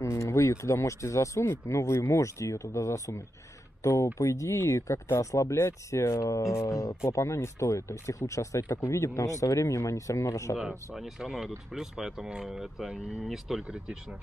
вы ее туда можете засунуть, ну вы можете ее туда засунуть, то по идее как-то ослаблять э, клапана не стоит. То есть их лучше оставить в таком виде, потому Ну, что со временем они все равно Да, расшатываются. они все равно идут в плюс, поэтому это не столь критично.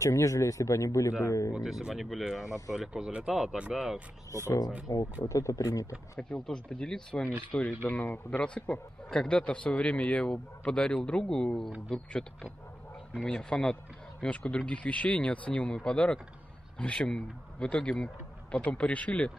Чем нежели, если бы они были Да, бы... вот если бы они были, она то легко залетала, тогда 100%. Все, ок, вот это принято. Хотел тоже поделиться с вами историей данного квадроцикла. Когда-то в свое время я его подарил другу, друг что-то у меня фанат немножко других вещей, не оценил мой подарок. В общем, в итоге мы потом порешили,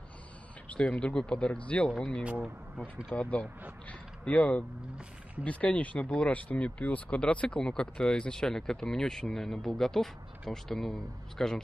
что я ему другой подарок сделал, а он мне его, в общем-то, отдал. Я бесконечно был рад, что мне появился квадроцикл, но как-то изначально к этому не очень, наверное, был готов, потому что, ну, скажем,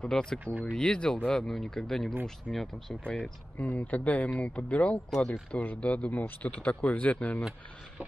квадроцикл ездил, да, но никогда не думал, что у меня там свой появится. Когда я ему подбирал квадрик тоже, да, думал, что-то такое взять, наверное,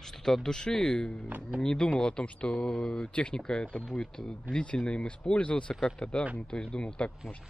что-то от души, не думал о том, что техника это будет длительно им использоваться как-то, да, ну, то есть думал, так, может,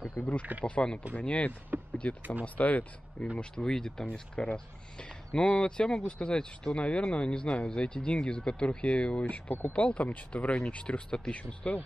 как игрушка по фану погоняет, где-то там оставит, и, может, выйдет там несколько раз. Но вот я могу сказать, что, наверное, не знаю, за эти деньги, за которых я его еще покупал, там что-то в районе 400 тысяч он стоил,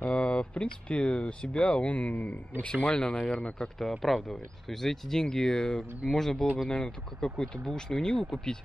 в принципе, себя он максимально, наверное, как-то оправдывает. То есть за эти деньги можно было бы, наверное, только какую-то бэушную Ниву купить,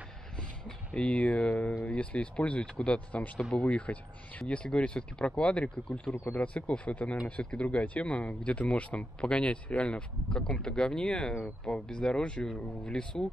и э, если использовать куда-то там, чтобы выехать. Если говорить все-таки про квадрик и культуру квадроциклов, это, наверное, все-таки другая тема, где ты можешь там погонять реально в каком-то говне, э, по бездорожью, в лесу,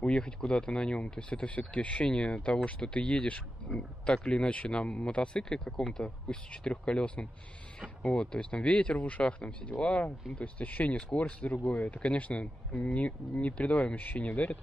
уехать куда-то на нем. То есть это все-таки ощущение того, что ты едешь так или иначе на мотоцикле каком-то, пусть четырехколесном. Вот, то есть там ветер в ушах, там все дела, ну, то есть ощущение скорости другое. Это, конечно, не, непередаваемое ощущение дарит.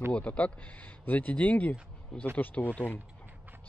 Вот, а так, за эти деньги, за то, что вот он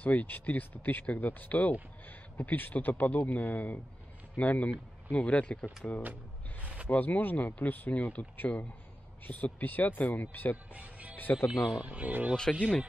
свои 400 тысяч когда-то стоил, купить что-то подобное, наверное, ну, вряд ли как-то возможно. Плюс у него тут что, 650, и он 50, 51 лошадиной.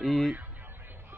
И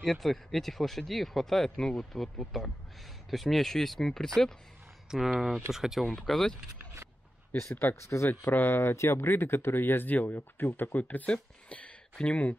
этих, этих лошадей хватает, ну, вот, вот, вот так. То есть у меня еще есть к нему прицеп, э, тоже хотел вам показать. Если так сказать про те апгрейды, которые я сделал. Я купил такой прицеп к нему.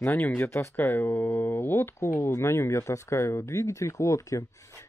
На нем я таскаю лодку, на нем я таскаю двигатель к лодке.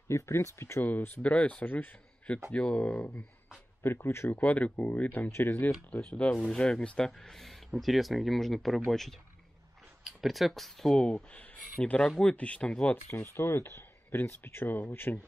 И, в принципе, что, собираюсь, сажусь, все это дело прикручиваю квадрику и там через лес туда-сюда уезжаю в места интересные, где можно порыбачить. Прицеп, к слову, недорогой, тысяч там 20 он стоит. В принципе, что, очень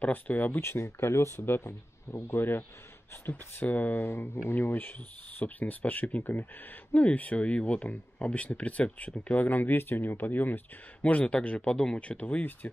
простой, обычный, колеса, да, там, грубо говоря, ступица у него еще, собственно, с подшипниками. Ну и все, и вот он, обычный прицеп, что там, килограмм 200 у него подъемность. Можно также по дому что-то вывести,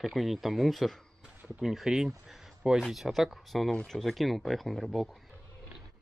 какой-нибудь там мусор, какую-нибудь хрень возить. А так, в основном, что, закинул, поехал на рыбалку.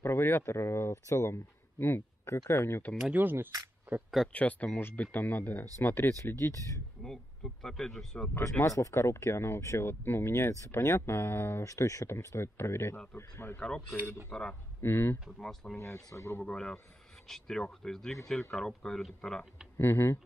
Про вариатор э, в целом, ну, какая у него там надежность, как, как часто, может быть, там надо смотреть, следить. Ну, тут опять же все То есть масло в коробке, оно вообще вот, ну, меняется, понятно, а что еще там стоит проверять? Да, тут смотри, коробка и редуктора. Угу. Тут масло меняется, грубо говоря, в четырех. То есть двигатель, коробка редуктора. Угу.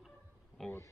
Вот.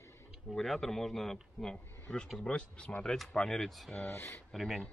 Вариатор можно, ну, крышку сбросить, посмотреть, померить э, ремень.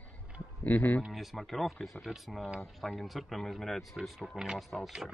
Угу. На нем есть маркировка, и, соответственно, штангенциркулем измеряется, то есть сколько у него осталось еще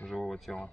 живого тела.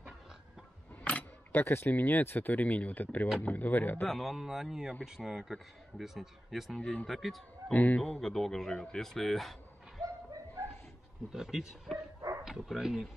Так, если меняется, то ремень вот этот приводной, да, вариатор? Да, но он, они обычно, как объяснить, если нигде не топить, то он долго-долго живет. Если не топить, то крайне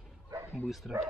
быстро.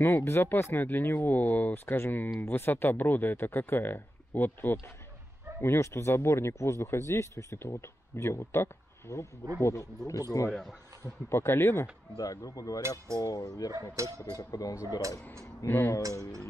Ну, безопасная для него, скажем, высота брода это какая? Вот, вот. У него что, заборник воздуха здесь? То есть это вот где? Вот так? Грубо, грубо, Вот, грубо есть, ну, говоря, По колено? да, грубо говоря, по верхней точке, то есть откуда он забирает. Но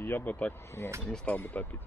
я бы так ну, не стал бы топить.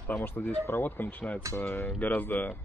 Потому что здесь проводка начинается гораздо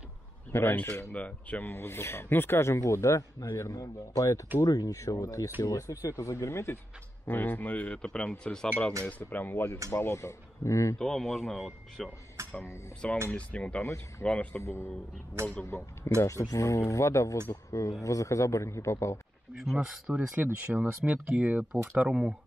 раньше, Раньше. да, чем воздухом. Ну, скажем, вот, да, наверное. Ну, да. По этот уровень еще, Ну вот, да. если вас. Если все это загерметить, то Ага. есть, ну, это прям целесообразно, если прям влазить в болото, М. то можно вот все, там самому вместе с ним утонуть. Главное, чтобы воздух был. Да, чтобы чтобы вода в воздух, э, в воздухозаборник не попала. У нас история следующая. У нас метки по второму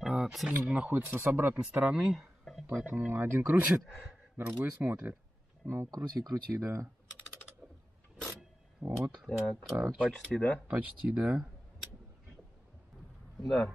а, цилиндру находятся с обратной стороны, поэтому один крутит, другой смотрит. Ну, крути, крути, да. Вот, Так, Так. почти, да? почти, да. Да.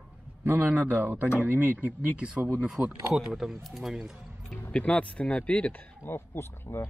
Ну, наверное, да. Вот они имеют нек- некий свободный вход, вход в этом момент. 15 на перед Ну, впуск, да.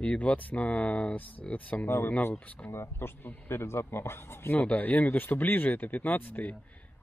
и 20 на, это самое, На на, выпуск. выпуск. Да. То, что перед зад, ну. Ну да, я имею в виду, что ближе это 15 Да.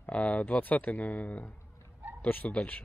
а 20 на то, что дальше.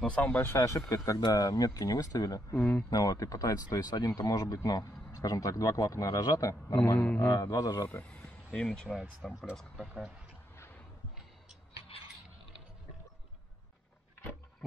Но самая большая ошибка это когда метки не выставили. Ну вот, и пытается, то есть один-то может быть, ну, скажем так, два клапана разжаты нормально, Мгм. а два зажаты. И начинается там пляска такая.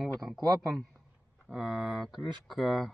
Вот он клапан, а, крышка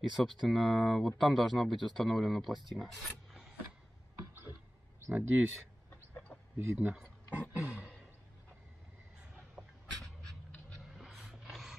и, собственно, вот там должна быть установлена пластина. Надеюсь, видно.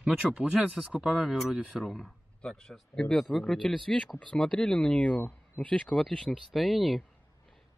Ну что, получается с клапанами вроде все ровно. Так, сейчас. Ребят, выкрутили свечку, посмотрели на нее. Ну, свечка в отличном состоянии.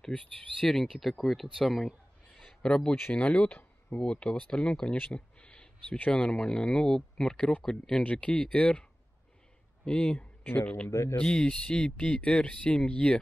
То есть серенький такой тот самый рабочий налет. Вот, а в остальном, конечно, свеча нормальная. Ну, маркировка NGK-R и что-то DCPR7E.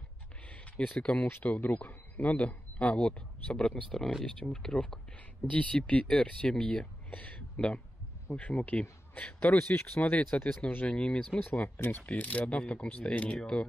Если кому что вдруг надо. А, вот, с обратной стороны есть маркировка. DCPR7E. Да. В общем, окей. Вторую свечку смотреть, соответственно, уже не имеет смысла. В принципе, если одна в таком состоянии, то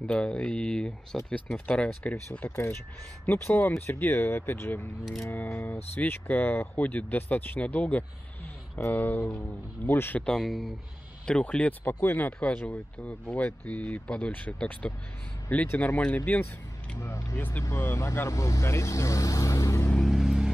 да, и, соответственно, вторая, скорее всего, такая же. Ну, по словам Сергея, опять же, э, свечка ходит достаточно долго. Э, Больше там трех лет спокойно отхаживает. э, Бывает и подольше. Так что лейте нормальный бенз. Да. Если бы нагар был коричневый,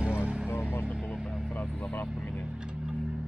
вот, то можно было прям сразу заправку менять.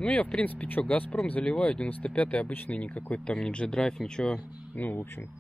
Ну, я, в принципе, что, Газпром заливаю, 95-й обычный, никакой там не G-Drive, ничего. Ну, в общем,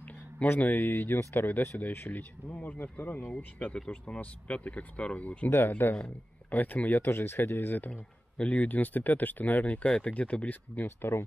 можно и 92-й, да, сюда еще лить. Ну, можно и второй, но лучше пятый, то что у нас пятый как второй лучше. Да, да. Поэтому я тоже, исходя из этого, лью 95 что наверняка это где-то близко к 92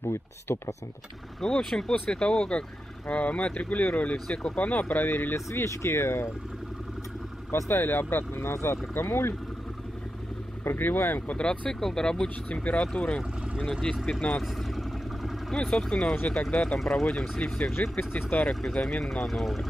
будет 100%. Ну, в общем, после того, как э, мы отрегулировали все клапана, проверили свечки, поставили обратно назад аккумуль, прогреваем квадроцикл до рабочей температуры минут 10-15. Ну и, собственно, уже тогда там проводим слив всех жидкостей старых и замену на новые.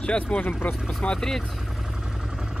Сейчас можем просто посмотреть,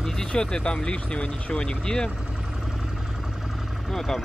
не течет ли там лишнего ничего нигде. Ну, там,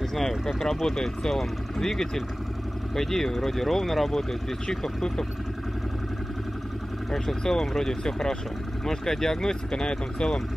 не знаю, как работает в целом двигатель. По идее, вроде ровно работает, без чихов, пыхов. Так что в целом вроде все хорошо. Можно сказать, диагностика на этом в целом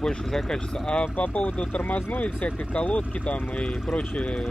больше заканчивается. А по поводу тормозной всякой колодки там и прочее...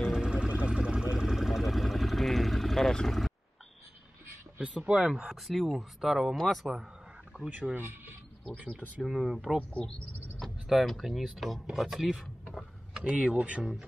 М, хорошо. Приступаем к сливу старого масла. Откручиваем, в общем-то, сливную пробку. Ставим канистру под слив. И, в общем,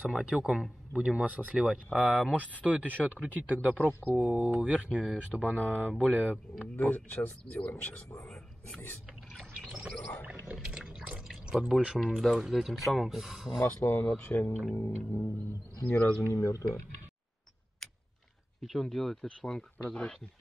самотеком будем масло сливать. А может стоит еще открутить тогда пробку верхнюю, чтобы она более... Да, сейчас сделаем, сейчас здесь под большим да, этим самым. Масло вообще ни разу не мертвое. И что он делает, этот шланг прозрачный?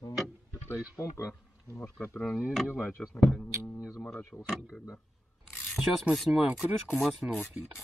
Ну, это из помпы. Немножко, не, не знаю, честно, не, не заморачивался никогда. Сейчас мы снимаем крышку масляного фильтра.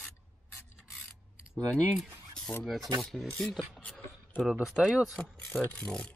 За ней полагается масляный фильтр, который достается, ставится новый.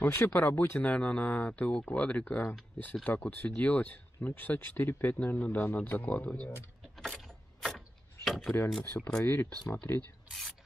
Вообще по работе, наверное, на ТО квадрика, если так вот все делать, ну часа 4-5, наверное, да, надо закладывать. Ну, да. Чтобы реально все проверить, посмотреть.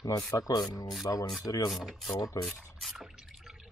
Ну, это такое, ну, довольно серьезно. ТО, то есть.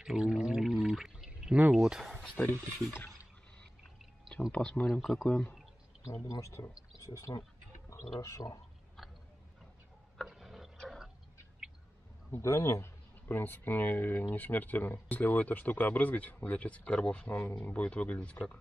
Ну и вот, старенький фильтр. Сейчас посмотрим, какой он. Я думаю, что все с ним хорошо. Да нет, принципе, не, не смертельный. Если его эта штука обрызгать для чистки горбов, он будет выглядеть как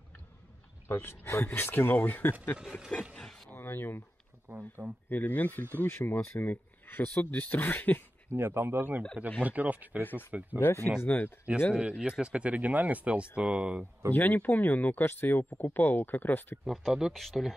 практически новый. На нем там? элемент фильтрующий масляный. 610 рублей. Нет, там должны быть хотя бы маркировки присутствовать. Да, фиг ну, знает. Если, я... если сказать оригинальный стелс, то... Я не помню, но кажется, я его покупал как раз таки на автодоке, что ли.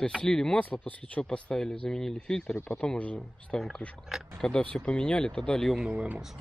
То есть слили масло, после чего поставили, заменили фильтр, и потом уже ставим крышку. Когда все поменяли, тогда льем новое масло.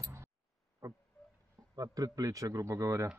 От предплечья, грубо говоря.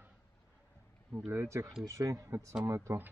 Для этих вещей это самое то.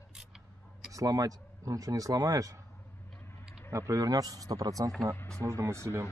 Сломать ничего не сломаешь, а провернешь стопроцентно с нужным усилием.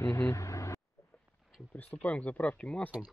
Угу. Приступаем к заправке маслом.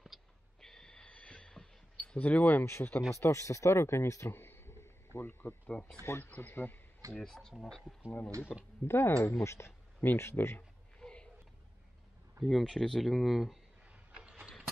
Заливаем еще там оставшуюся старую канистру. Сколько-то, сколько-то есть на скидку, наверное, литр. Да, может, меньше даже. Льем через заливную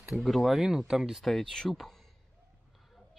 горловину, там, где стоит щуп.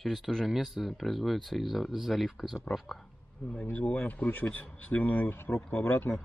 Через то же место производится и заливка, и заправка. Да, не забываем вкручивать сливную пробку обратно,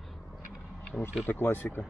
потому что это классика.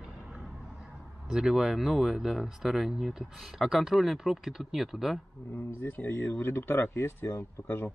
Заливаем новое, да, старое нет. А контрольной пробки тут нету, да? Здесь в редукторах есть, я вам покажу.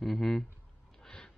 Угу.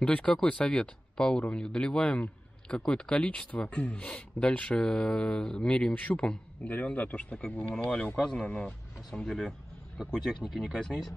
Ну, то есть какой совет по уровню? Доливаем какое-то количество, дальше э, меряем щупом. Дольем, да, то, что как бы в мануале указано, но на самом деле какой техники не коснись,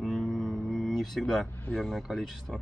не всегда верное количество.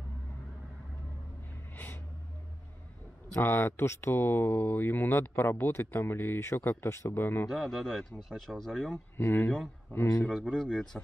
А то, что ему надо поработать там или еще как-то, чтобы оно... Да, да, да, это мы сначала зальем, заведем, mm-hmm. оно mm-hmm. все разбрызгается.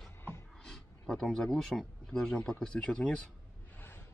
Потом заглушим, подождем, пока стечет вниз,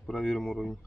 проверим уровень.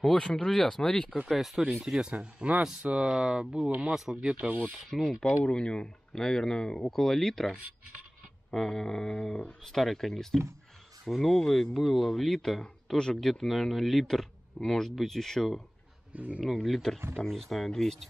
В общем, друзья, смотрите, какая история интересная. У нас э, было масло где-то вот, ну, по уровню, наверное, около литра э, в старой канистре. В новой было влито тоже где-то, наверное, литр, может быть, еще, ну, литр, там, не знаю, 200.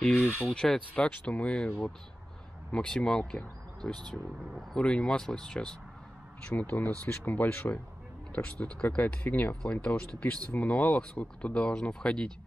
И получается так, что мы вот максималки. То есть уровень масла сейчас почему-то у нас слишком большой. Так что это какая-то фигня в плане того, что пишется в мануалах, сколько туда должно входить.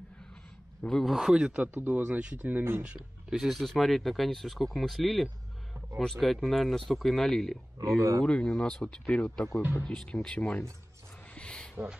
Вы, выходит оттуда значительно меньше. То есть, если смотреть на канистру, сколько мы слили, можно сказать, мы, наверное, столько и налили. Ну, и да. уровень у нас вот теперь вот такой практически максимальный. Так.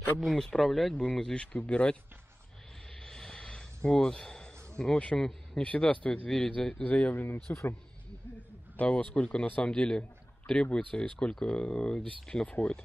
Сейчас будем исправлять, будем излишки убирать. Вот. Ну, в общем, не всегда стоит верить заявленным цифрам того, сколько на самом деле требуется и сколько э, действительно входит.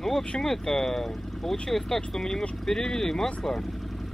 Ну, в общем, это получилось так, что мы немножко перелили масло,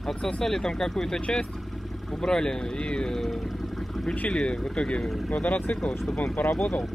отсосали там какую-то часть, убрали и э, включили в итоге квадроцикл, чтобы он поработал.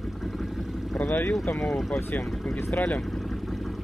Продавил там его по всем магистралям.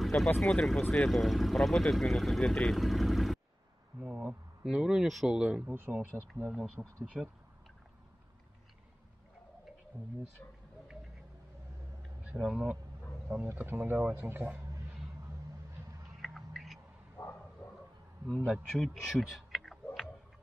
Сейчас посмотрим после этого, поработает минуты 2-3. Ну, На уровень ушел, да. Ушел, сейчас подождем, сколько стечет. Здесь все равно там мне так многоватенько. Да, чуть-чуть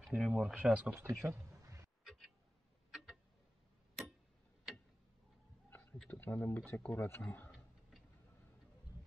перебор. Сейчас сколько стечет. Тут надо быть аккуратным.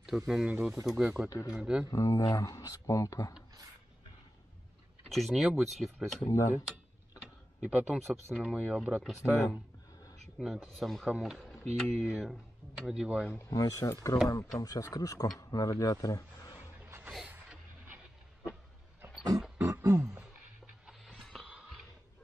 Тут нам надо вот эту гайку отвернуть, да? Да, с помпы. Через нее будет слив происходить, да? Да. И потом, собственно, мы ее обратно ставим на этот самый хомут и одеваем. Мы еще открываем там сейчас крышку на радиаторе.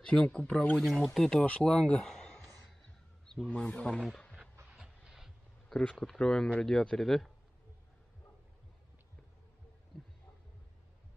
Съемку проводим вот этого шланга. Снимаем хомут. Крышку открываем на радиаторе, да?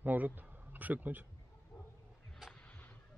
Может пшикнуть.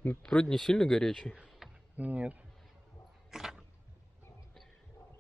Ну, Вроде не сильно горячий. Нет.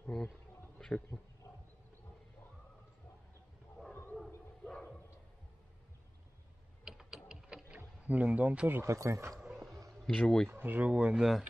О, пшикнул. Блин, да он тоже такой Живой. живой, да.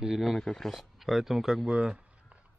Зеленый как раз. Поэтому как бы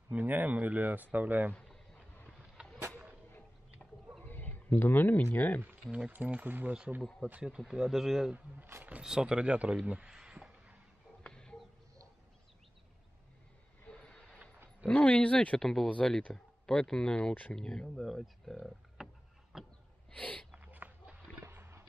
меняем или оставляем? Да, наверное, меняем. У меня к нему как бы особых по цвету. А даже я... сот радиатора видно. Ну, я не знаю, что там было залито. Поэтому, наверное, лучше меняем. Ну давайте так.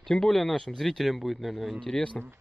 Тем более нашим зрителям будет, наверное, интересно. Мгм.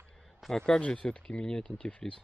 А как же все-таки менять антифриз?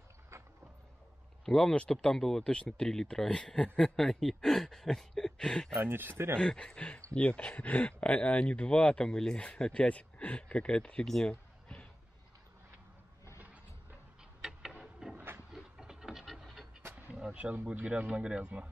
Главное, чтобы там было точно 3 литра. а не- А не 4? Нет, а, а не 2 там или опять какая-то фигня. А сейчас будет грязно-грязно.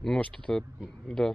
Может это, да.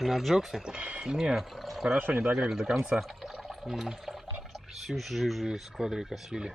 Наджегся? Не, хорошо, не догрели до конца. Всю жижу из квадрика слили.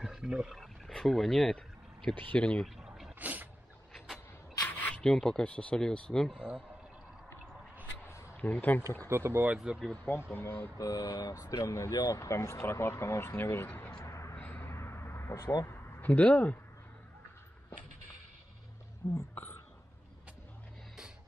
Фу, воняет. Какой-то херней. Ждем, пока все сольется, да? а. Ну, там как. Кто-то бывает сдергивает помпу, но это стрёмное дело, потому что прокладка может не выжить. Ушло? Да.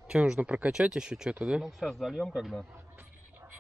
Что, нужно прокачать еще что-то, да? Ну, сейчас зальем когда.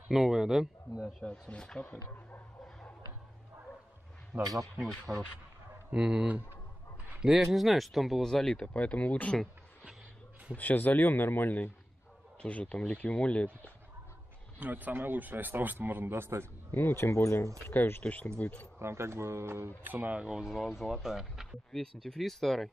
Новое, да? Да, сейчас капает. Да, запах не очень хороший. Мгм. Да я же не знаю, что там было залито, поэтому лучше сейчас зальем нормальный. Тоже там ликвимолли этот. Ну, это самое лучшее из того, что можно достать. Ну, тем более, пускай уже точно будет. Там как бы цена его золо- золотая. Весь антифриз старый.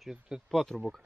Что-то этот патрубок.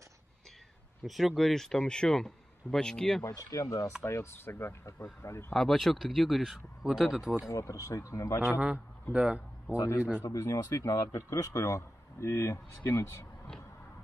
Ну, Серега говорит, что там еще в бачке. В бачке, да, остается всегда какое-то количество. А бачок ты где говоришь? Вот Ну, этот вот. Вот расширительный бачок. Ага, да, вон видно. чтобы из него слить, надо открыть крышку его и скинуть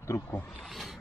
трубку.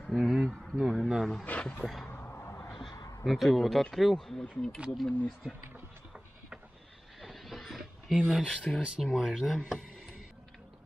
Мгм. Ну и надо. Сука. Ну ты его вот открыл, В очень удобном месте. и дальше ты его снимаешь, да?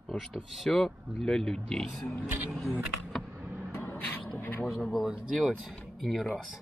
Потому что все для людей. Чтобы можно было сделать и не раз.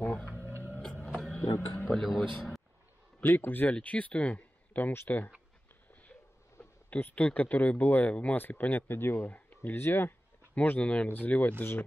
О, так, полилось. Клейку взяли чистую, потому что ту с той, которая была в масле, понятное дело, нельзя. Можно, наверное, заливать даже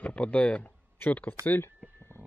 попадая четко в цель.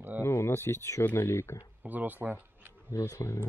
Да, Ну, у нас есть еще одна лейка. взрослая. Взрослая, да.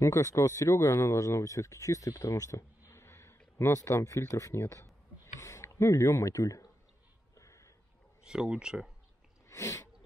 Ну, как сказал Серега, она должна быть все-таки чистой, потому что у нас там фильтров нет. Ну, и льем матюль. Все лучшее.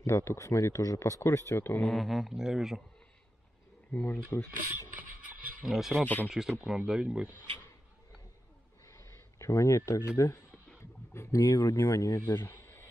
Да, только смотри тоже по скорости, а то Угу, я вижу. Может выскочить. Но все равно потом через трубку надо давить будет. Что, воняет так же, да? Не, вроде не воняет даже.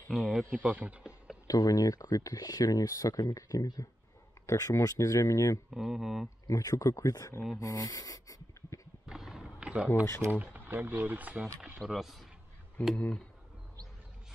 Не, это не пахнет. То воняет какой-то херней с саками какими-то. Так что, может, не зря меняем Угу, мочу какую-то. угу. Так, Пошло. как говорится, раз. Мгм.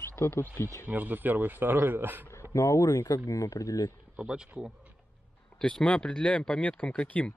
Что тут пить? Между первой и второй, да. Ну, а уровень как будем определять? По бачку. То есть мы определяем по меткам каким?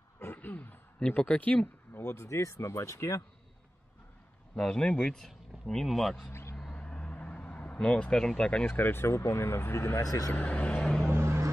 Не по каким, вот здесь на бачке должны быть мин-макс. Но, скажем так, они, скорее всего, выполнены в виде насечек.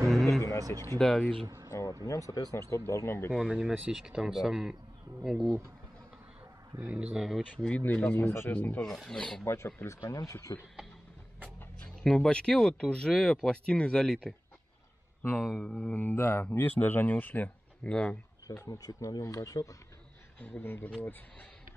Мгм. насечки. Да, вижу. Вот, в нем, соответственно, что-то должно быть. Вон они насечки там в Да. самом углу. Не знаю, очень видно или Сейчас не мы, очень соответственно, видно. тоже ну, в бачок присканем чуть-чуть. Ну, в бачке вот уже пластины залиты. Ну, да, видишь, даже они ушли. Да. Сейчас мы чуть нальем бачок. Будем доливать.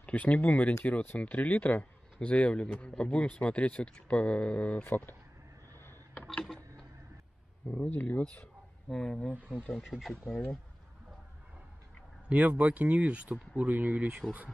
То есть не будем ориентироваться на 3 литра заявленных, а будем смотреть все-таки по э, факту. Вроде льется. Угу, ну там чуть-чуть нальем. Я в баке не вижу, чтобы уровень увеличился.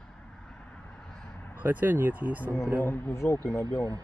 Хотя нет, есть там Ну, прямо. он желтый на белом.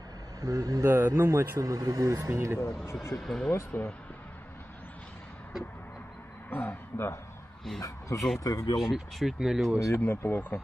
Да, одну мочу на другую сменили. Так, чуть-чуть налилось туда. А, Да. Желтый в белом. Чуть, чуть налилось. Видно плохо.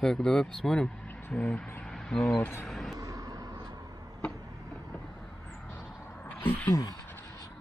Так, давай посмотрим. Так, ну вот.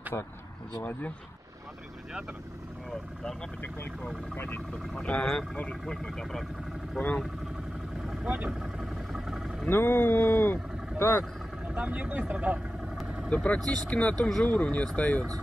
Так, заводи. Смотри, радиатор вот, должно потихоньку уходить. Тут, смотри, Ага. может, может булькнуть обратно. Понял. Уходит? Ну, так, Но там не быстро, да? да практически на том же уровне остается.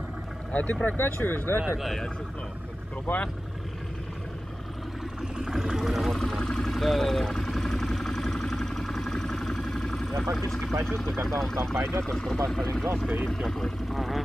А ты прокачиваешь, да? как? я чувствую. Тут труба. Да, да, да. Я фактически почувствую, когда он там пойдет, то труба станет жесткая и теплая. Ага.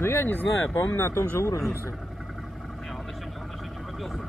Ну я не знаю, по-моему, на том же уровне все. Не, он еще, он еще не врубился.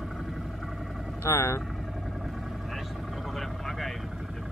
А, Я сейчас, грубо говоря, помогаю ему это делать.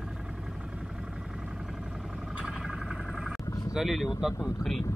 Залили вот такую вот хрень.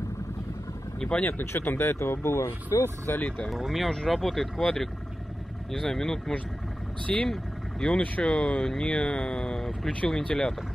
Непонятно, что там до этого было стелс залито. У меня уже работает квадрик, не знаю, минут, может, 7, и он еще не включил вентилятор.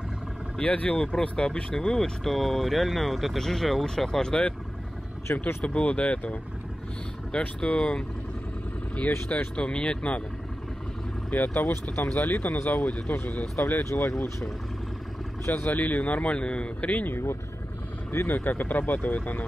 Я делаю просто обычный вывод, что реально вот эта жижа лучше охлаждает, чем то, что было до этого. Так что я считаю, что менять надо. И от того, что там залито на заводе, тоже заставляет желать лучшего. Сейчас залили нормальную хрень, и вот видно, как отрабатывает она.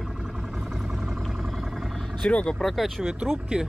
Серега прокачивает трубки,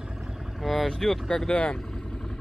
а, ждет, когда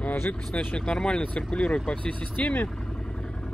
а, жидкость начнет нормально циркулировать по всей системе.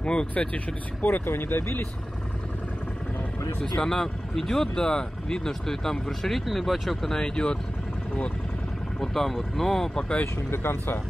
Мы, кстати, еще до сих пор этого не добились. То есть она идет, да, видно, что и там в расширительный бачок она идет, вот, вот там вот, но пока еще не до конца.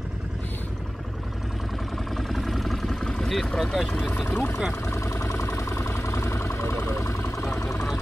Здесь прокачивается трубка,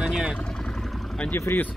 да, которая гоняет антифриз.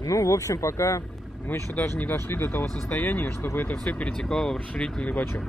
Ну, в общем, пока мы еще даже не дошли до того состояния, чтобы это все перетекало в расширительный бачок.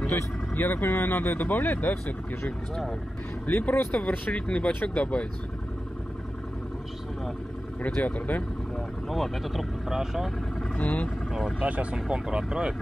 Ну, то есть, я так понимаю, надо добавлять, да, все-таки жидкости? Да. Либо просто в расширительный бачок добавить Лучше сюда. радиатор, да? Да. Ну вот, эта трубка хорошо. Мгм. Вот, да, сейчас он контур откроет.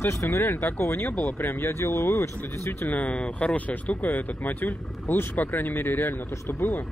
Слушайте, ну реально такого не было. Прям я делаю вывод, что действительно хорошая штука этот матюль. Лучше, по крайней мере, реально то, что было.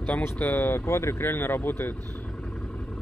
Потому что квадрик реально работает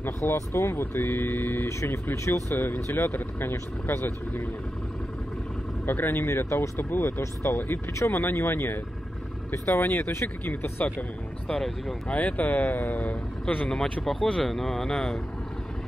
на холостом, вот и еще не включился вентилятор. Это, конечно, показатель для меня. По крайней мере, от того, что было, то, что стало. И причем она не воняет. То есть та воняет вообще какими-то саками, вот, старая зеленая. А это тоже на мочу похоже, но она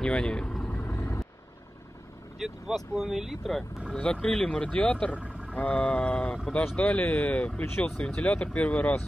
не воняет. Где-то 2,5 литра. Закрыли мы радиатор, подождали, включился вентилятор первый раз,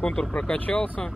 контур прокачался.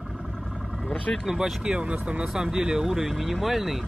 В расширительном бачке у нас там на самом деле уровень минимальный.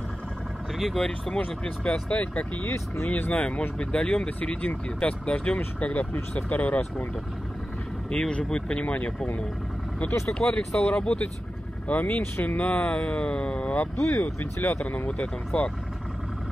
Сергей говорит, что можно, в принципе, оставить как и есть. Ну, не знаю, может быть, дольем до серединки. Сейчас подождем еще, когда включится второй раз контур. И уже будет понимание полное. Но то, что квадрик стал работать а, меньше на э, обдуве, вот вентиляторном вот этом, факт.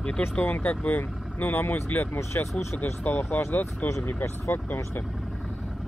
И то, что он как бы, ну, на мой взгляд, может, сейчас лучше даже стал охлаждаться, тоже, мне кажется, факт, потому что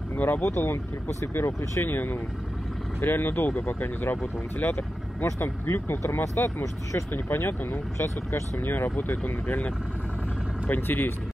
ну, работал он после первого включения, ну, реально долго, пока не заработал вентилятор. Может, там глюкнул термостат, может, еще что непонятно, но сейчас вот, кажется, мне работает он реально поинтереснее.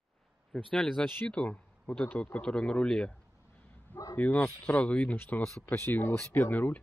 Сняли защиту, вот эту вот, которая на руле. И у нас сразу видно, что у нас почти велосипедный руль.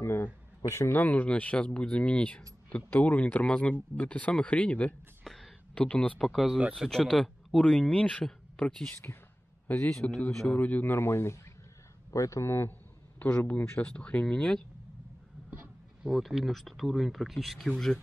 Да. В общем, нам нужно сейчас будет заменить это уровень тормозной этой самой хрени, да? Тут у нас показывается Так, что-то уровень меньше практически. А здесь вот это все да. вроде нормальный. Поэтому тоже будем сейчас эту хрень менять. Вот видно, что тут уровень практически уже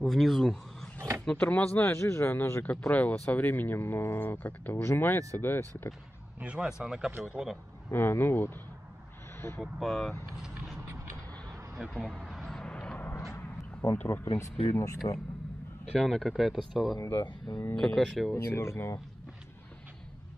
внизу. Ну, тормозная жижа, она же, как правило, со временем э, как-то ужимается, да, если так. Не сжимается, она накапливает воду. А, ну вот. Тут вот по этому контуру, в принципе, видно, что Вся она какая-то стала. да, не, Какашливого ненужного.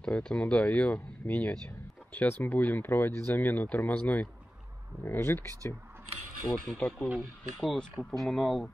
Поэтому, да, ее менять. Сейчас мы будем проводить замену тормозной э, жидкости. Вот на такую уколочку по мануалу,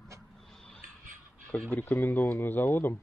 как бы рекомендованную заводом.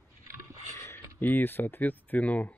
И, соответственно,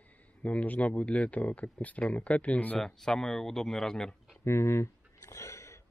нам нужна будет для этого, как ни странно, капельница. Да, самый удобный размер. Мгм.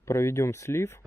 Проведем слив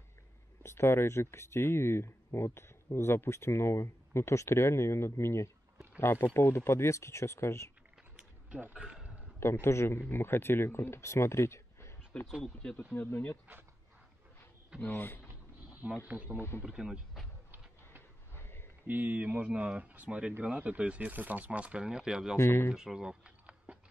старой жидкости и вот запустим новую. Ну то, что реально ее надо менять. А по поводу подвески, что скажешь? Так, Там тоже мы хотели как-то посмотреть. шприцовок у тебя тут ни одной нет. Ну Вот. Максимум, что можно протянуть. И можно посмотреть гранаты, то есть если там смазка или нет, я взял с собой для шрузов.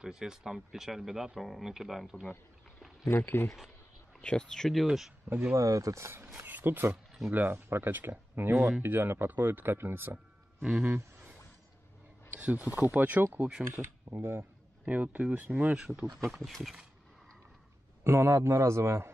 То есть если там печаль, беда, то накидаем туда. Ну, Окей. Сейчас ты что делаешь? Надеваю этот штуцер для прокачки. На него Мгм. идеально подходит капельница. Угу. Тут колпачок, в общем-то. Да. И вот ты его снимаешь, и тут прокачиваешь. Но она одноразовая.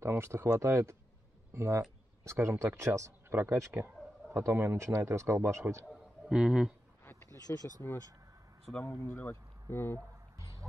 Потому что хватает на, скажем так, час прокачки. Потом ее начинает расколбашивать. Угу. Для чего сейчас снимаешь? Сюда мы будем заливать. А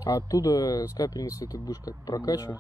А оттуда с капельницы ты будешь как прокачивать?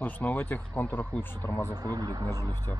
Слушай, ну в этих контурах лучше тормозов выглядит, нежели в тех.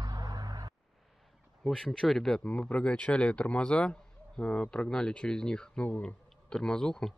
В общем, что, ребят, мы прокачали тормоза, э, прогнали через них новую тормозуху.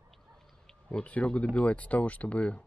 Вот Серега добивается того, чтобы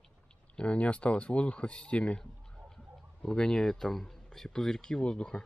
э, не осталось воздуха в системе. Выгоняет там все пузырьки воздуха.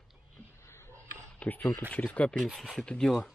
То есть он тут через капельницу все это дело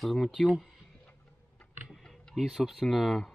замутил. И, собственно,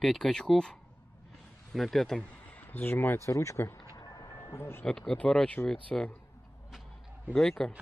5 качков. На пятом зажимается ручка. От- отворачивается гайка.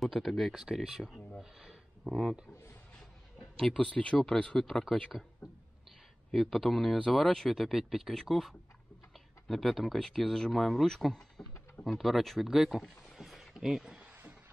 Вот эта гайка, скорее всего. Да. Вот. И после чего происходит прокачка. И потом он ее заворачивает, опять 5 качков. На пятом качке зажимаем ручку. Он отворачивает гайку. И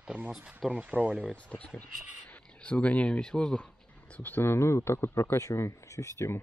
тормоз, тормоз проваливается, так сказать. Сейчас выгоняем весь воздух. Собственно, ну и вот так вот прокачиваем всю систему.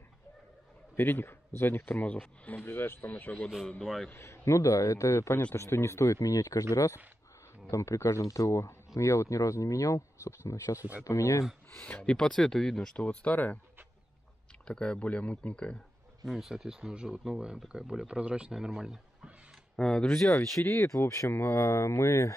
Передних, задних тормозов. Ну, ближайшие там еще года два их. Ну да, Ну, это понятно, что не проблема. стоит менять каждый раз, там при каждом ТО. Но я вот ни разу не менял, собственно, сейчас вот Поэтому- поменяем. Ладно. И по цвету видно, что вот старая, такая более мутненькая. Ну и, соответственно, уже вот новая, такая более прозрачная, нормальная. А, Друзья, вечереет, в общем, а, мы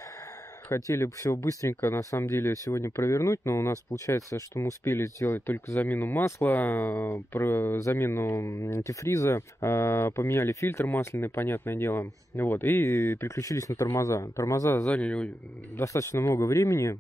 хотели все быстренько, на самом деле, сегодня провернуть, но у нас получается, что мы успели сделать только замену масла, а, про замену антифриза, а, поменяли фильтр масляный, понятное дело, вот, и переключились на тормоза. Тормоза заняли достаточно много времени,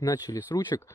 начали с ручек,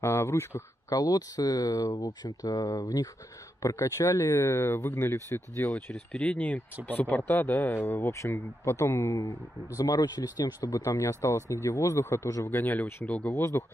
а в ручках колодцы, в общем-то, в них прокачали, выгнали все это дело через передние Суппорта. суппорта, да, в общем, потом заморочились тем, чтобы там не осталось нигде воздуха, тоже выгоняли очень долго воздух,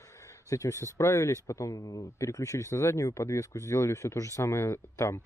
с этим все справились, потом переключились на заднюю подвеску, сделали все то же самое там.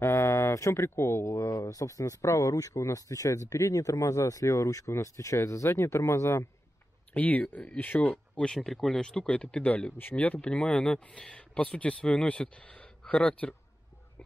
А, в чем прикол? А, Собственно, справа ручка у нас отвечает за передние тормоза, слева ручка у нас отвечает за задние тормоза. И еще очень прикольная штука это педали. В общем, я так понимаю, она по сути своей носит характер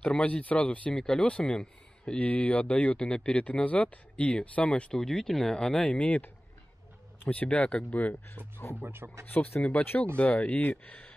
тормозить сразу всеми колесами и отдает и наперед, и назад. И самое что удивительное, она имеет у себя как бы Собственно, бачок. собственный бачок, да, и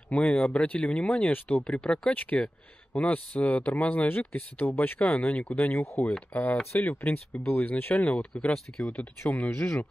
мы обратили внимание, что при прокачке у нас э, тормозная жидкость с этого бачка, она никуда не уходит. А целью, в принципе, было изначально вот как раз-таки вот эту темную жижу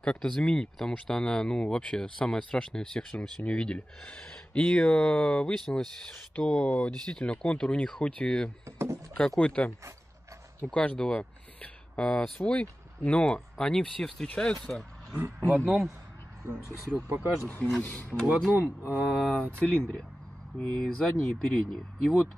как-то заменить, потому что она, ну, вообще самая страшная из всех, что мы сегодня видели. И э, выяснилось, что действительно контур у них хоть и какой-то у каждого э, свой, но они все встречаются в одном, сейчас Серег покажет, в одном э, цилиндре. И задние, и передние. И вот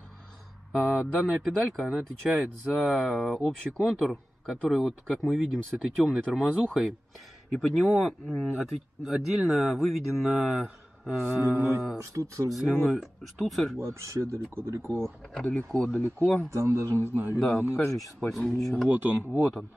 э, данная педалька, она отвечает за общий контур, который вот, как мы видим, с этой темной тормозухой. И под него отдельно выведена э, Сливной штуцер. сливной штуцер Вообще далеко-далеко. далеко-далеко. Там даже не знаю. видно, Да, нет. покажи сейчас пальцем. Вот он. Вот он.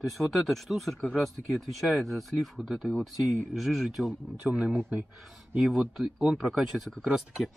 То есть вот этот штуцер как раз таки отвечает за слив вот этой вот всей жижи тем, темной мутной. И вот он прокачивается как раз таки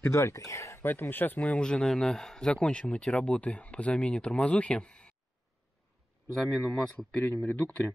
педалькой. Поэтому сейчас мы уже, наверное, закончим эти работы по замене тормозухи. Замену масла в переднем редукторе.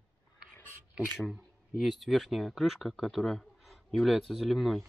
В общем, есть верхняя крышка, которая является заливной.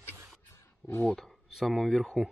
Вот, в самом верху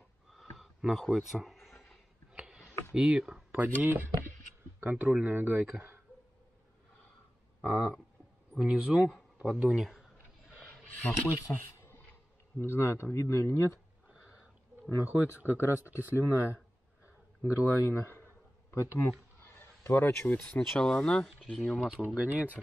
находится. И под ней контрольная гайка. А внизу, в поддоне, находится, не знаю, там видно или нет, находится как раз таки сливная горловина. Поэтому отворачивается сначала она, через нее масло выгоняется.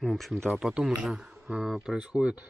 В общем-то, а потом уже э, происходит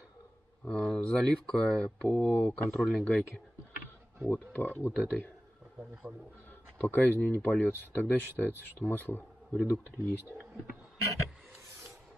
заливка по контрольной гайке. Вот, по вот этой. Пока из нее не польется. Тогда считается, что масло в редукторе есть.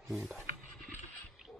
Вот.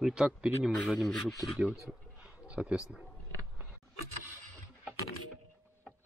И так в переднем и заднем редукторе делается, соответственно.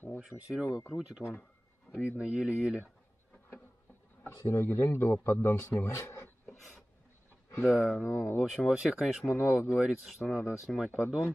В общем, Серега крутит, он видно еле-еле. Сереге лень было поддон снимать. Да, ну, в общем, во всех, конечно, мануалах говорится, что надо снимать поддон.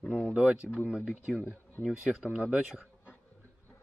Ну, давайте будем объективны. Не у всех там на дачах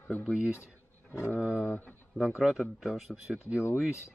как бы есть э, донкраты для того, чтобы все это дело вывесить.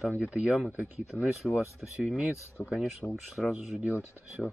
Там где-то ямы какие-то. Но если у вас это все имеется, то, конечно, лучше сразу же делать это все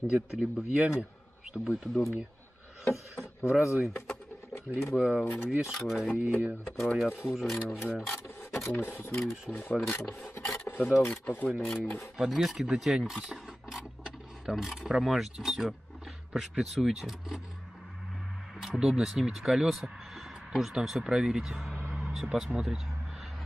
где-то либо в яме, чтобы будет удобнее в разы, либо вывешивая и проводя обслуживание уже полностью с вывешенным квадриком. Тогда вы спокойно и подвески дотянетесь, там промажете все, прошприцуете. Удобно снимите колеса, тоже там все проверите, все посмотрите.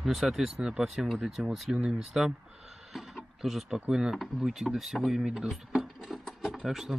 Ну и соответственно по всем вот этим вот сливным местам тоже спокойно будете до всего иметь доступ. Так что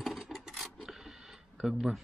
как бы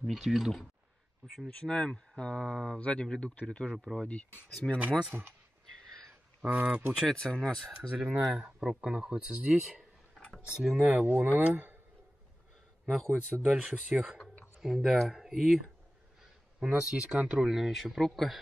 имейте в виду. В общем, начинаем а, в заднем редукторе тоже проводить смену масла. А, получается, у нас заливная пробка находится здесь. Сливная вон она. Находится дальше всех. Да, и у нас есть контрольная еще пробка.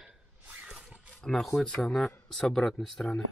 Находится она с обратной стороны.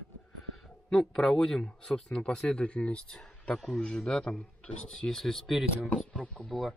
Ну, проводим, собственно, последовательность такую же, да, там. То есть, если спереди у нас пробка была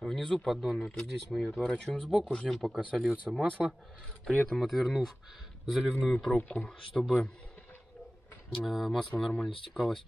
внизу поддонную, то здесь мы ее отворачиваем сбоку, ждем пока сольется масло, при этом отвернув заливную пробку, чтобы э, масло нормально стекалось.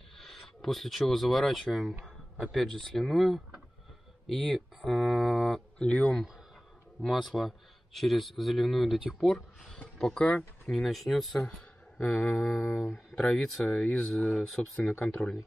После чего заворачиваем опять же сливную и э, льем масло через заливную до тех пор, пока не начнется э, травиться из собственно контрольной.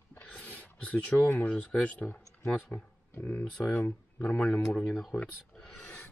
После чего можно сказать, что масло на своем нормальном уровне находится.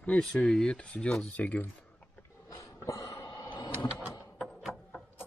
Ну и все, и это все дело затягиваем.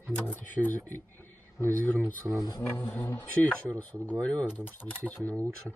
Да, это еще из... извернуться надо. Угу. Вообще еще раз вот говорю о том, что действительно лучше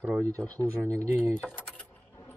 проводить обслуживание где-нибудь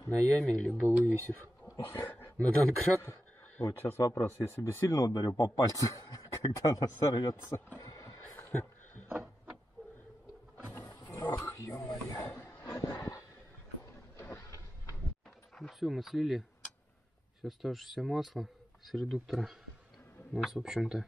на яме, либо вывесив на донкратах. Вот сейчас вопрос, я себе сильно ударю по пальцу, когда она сорвется. Ох, ё-моё. Ну все, мы слили все оставшееся масло с редуктора. У нас, в общем-то,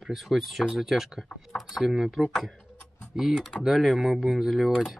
происходит сейчас затяжка сливной пробки. И далее мы будем заливать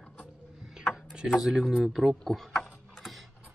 через заливную пробку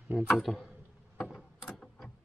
вот это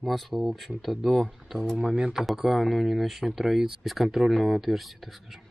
масло, в общем-то, до того момента, пока оно не начнет троиться из контрольного отверстия, так скажем.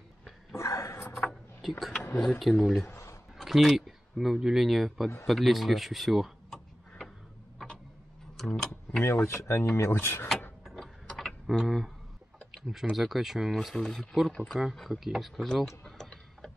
Тик, затянули. К ней, на удивление, под, подлезть ну, легче всего. Мелочь, а не мелочь. Ага. В общем, закачиваем масло до сих пор, пока, как я и сказал,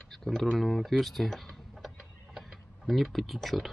из контрольного отверстия не потечет.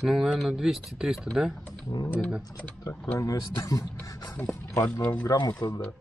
Ну, наверное, 200-300, да? Ну, такое, ну, если по 2 грамму, то да.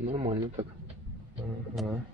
Нормально так. Ага.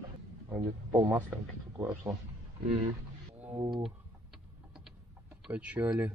А где-то пол масленки только вошло. Угу. О, качали.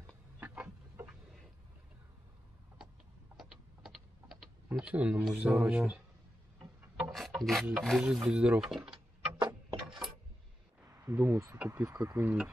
Ну все, она может все, заворачивать. Бежит, бежит, будь здоров. Думал, что купив какую-нибудь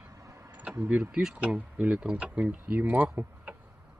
бирпишку или там какую-нибудь Ямаху,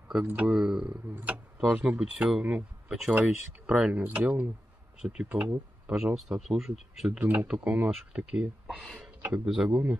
как бы должно быть все, ну, по-человечески правильно сделано. Что типа вот, пожалуйста, обслуживайте. Что ты думал, только у наших такие как бы загоны.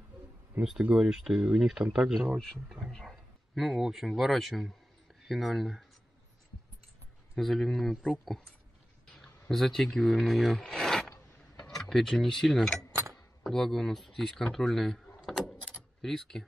Ну, если ты говоришь, что у них там так же. Точно так же. Ну, в общем, ворачиваем финально заливную пробку. Затягиваем ее, опять же, не сильно. Благо у нас тут есть контрольные риски.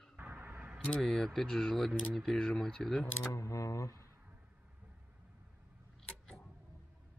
Ну и опять же, желательно не пережимать их, да? Угу.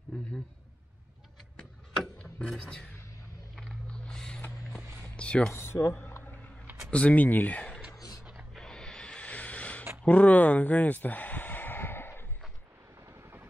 Угу. Есть. Все, Все. заменили. Ура, наконец-то.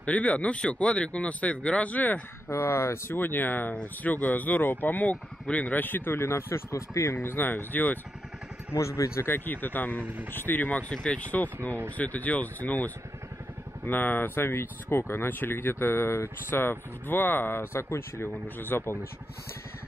Ребят, ну все, квадрик у нас стоит в гараже. А, Сегодня Серега здорово помог. Блин, рассчитывали на все, что успеем, не знаю, сделать. Может быть, за какие-то там 4, максимум 5 часов. Но все это дело затянулось на, сами видите, сколько. Начали где-то часа в 2, а закончили он уже за полночь.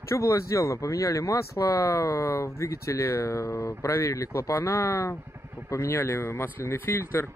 Что было сделано? Поменяли масло в двигателе, э, проверили клапана, поменяли масляный фильтр,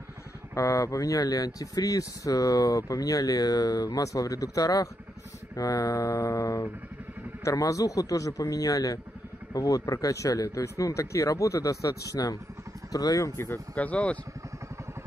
а, поменяли антифриз, э, поменяли масло в редукторах, э, тормозуху тоже поменяли, вот, прокачали. То есть, ну, такие работы достаточно трудоемкие, как оказалось.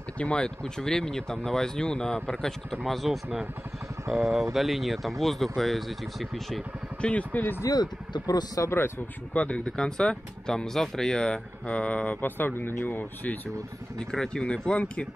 Отнимает кучу времени там на возню, на прокачку тормозов, на э, удаление там воздуха из этих всех вещей. Что не успели сделать, это просто собрать, в общем, квадрик до конца. Там завтра я э, поставлю на него все эти вот декоративные планки,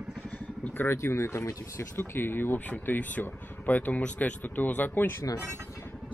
декоративные там эти все штуки, и, в общем-то, и все. Поэтому можно сказать, что ТО закончено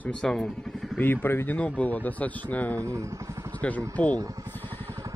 тем самым. И проведено было достаточно, ну, скажем, полно.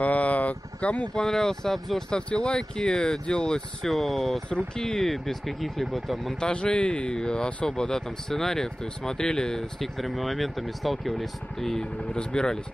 А, Кому понравился обзор, ставьте лайки. Делалось все с руки, без каких-либо там монтажей, особо, да, там сценариев. То есть смотрели, с некоторыми моментами сталкивались и разбирались.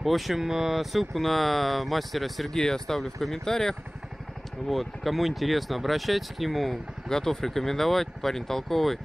В общем, э, ссылку на мастера Сергея оставлю в комментариях. Вот. Кому интересно, обращайтесь к нему. Готов рекомендовать. Парень толковый.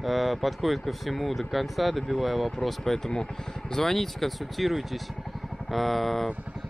э, Подходит ко всему до конца, добивая вопрос. Поэтому звоните, консультируйтесь.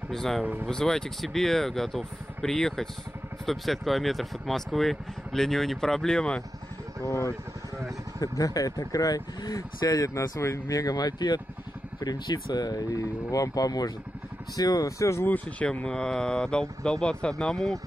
Не знаю, вызывайте к себе. Готов приехать. 150 километров от Москвы. Для него не проблема. Вот. Да, это край. Сядет на свой мега-мопед, примчится и вам поможет. Все, все же лучше, чем дол- долбаться одному.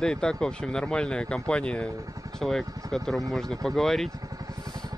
Да и так, в общем, нормальная компания, человек, с которым можно поговорить,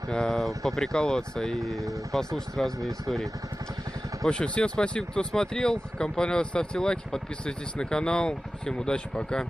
э, поприкалываться и послушать разные истории. В общем, всем спасибо, кто смотрел. Кому понравилось, ставьте лайки, подписывайтесь на канал. Всем удачи, пока.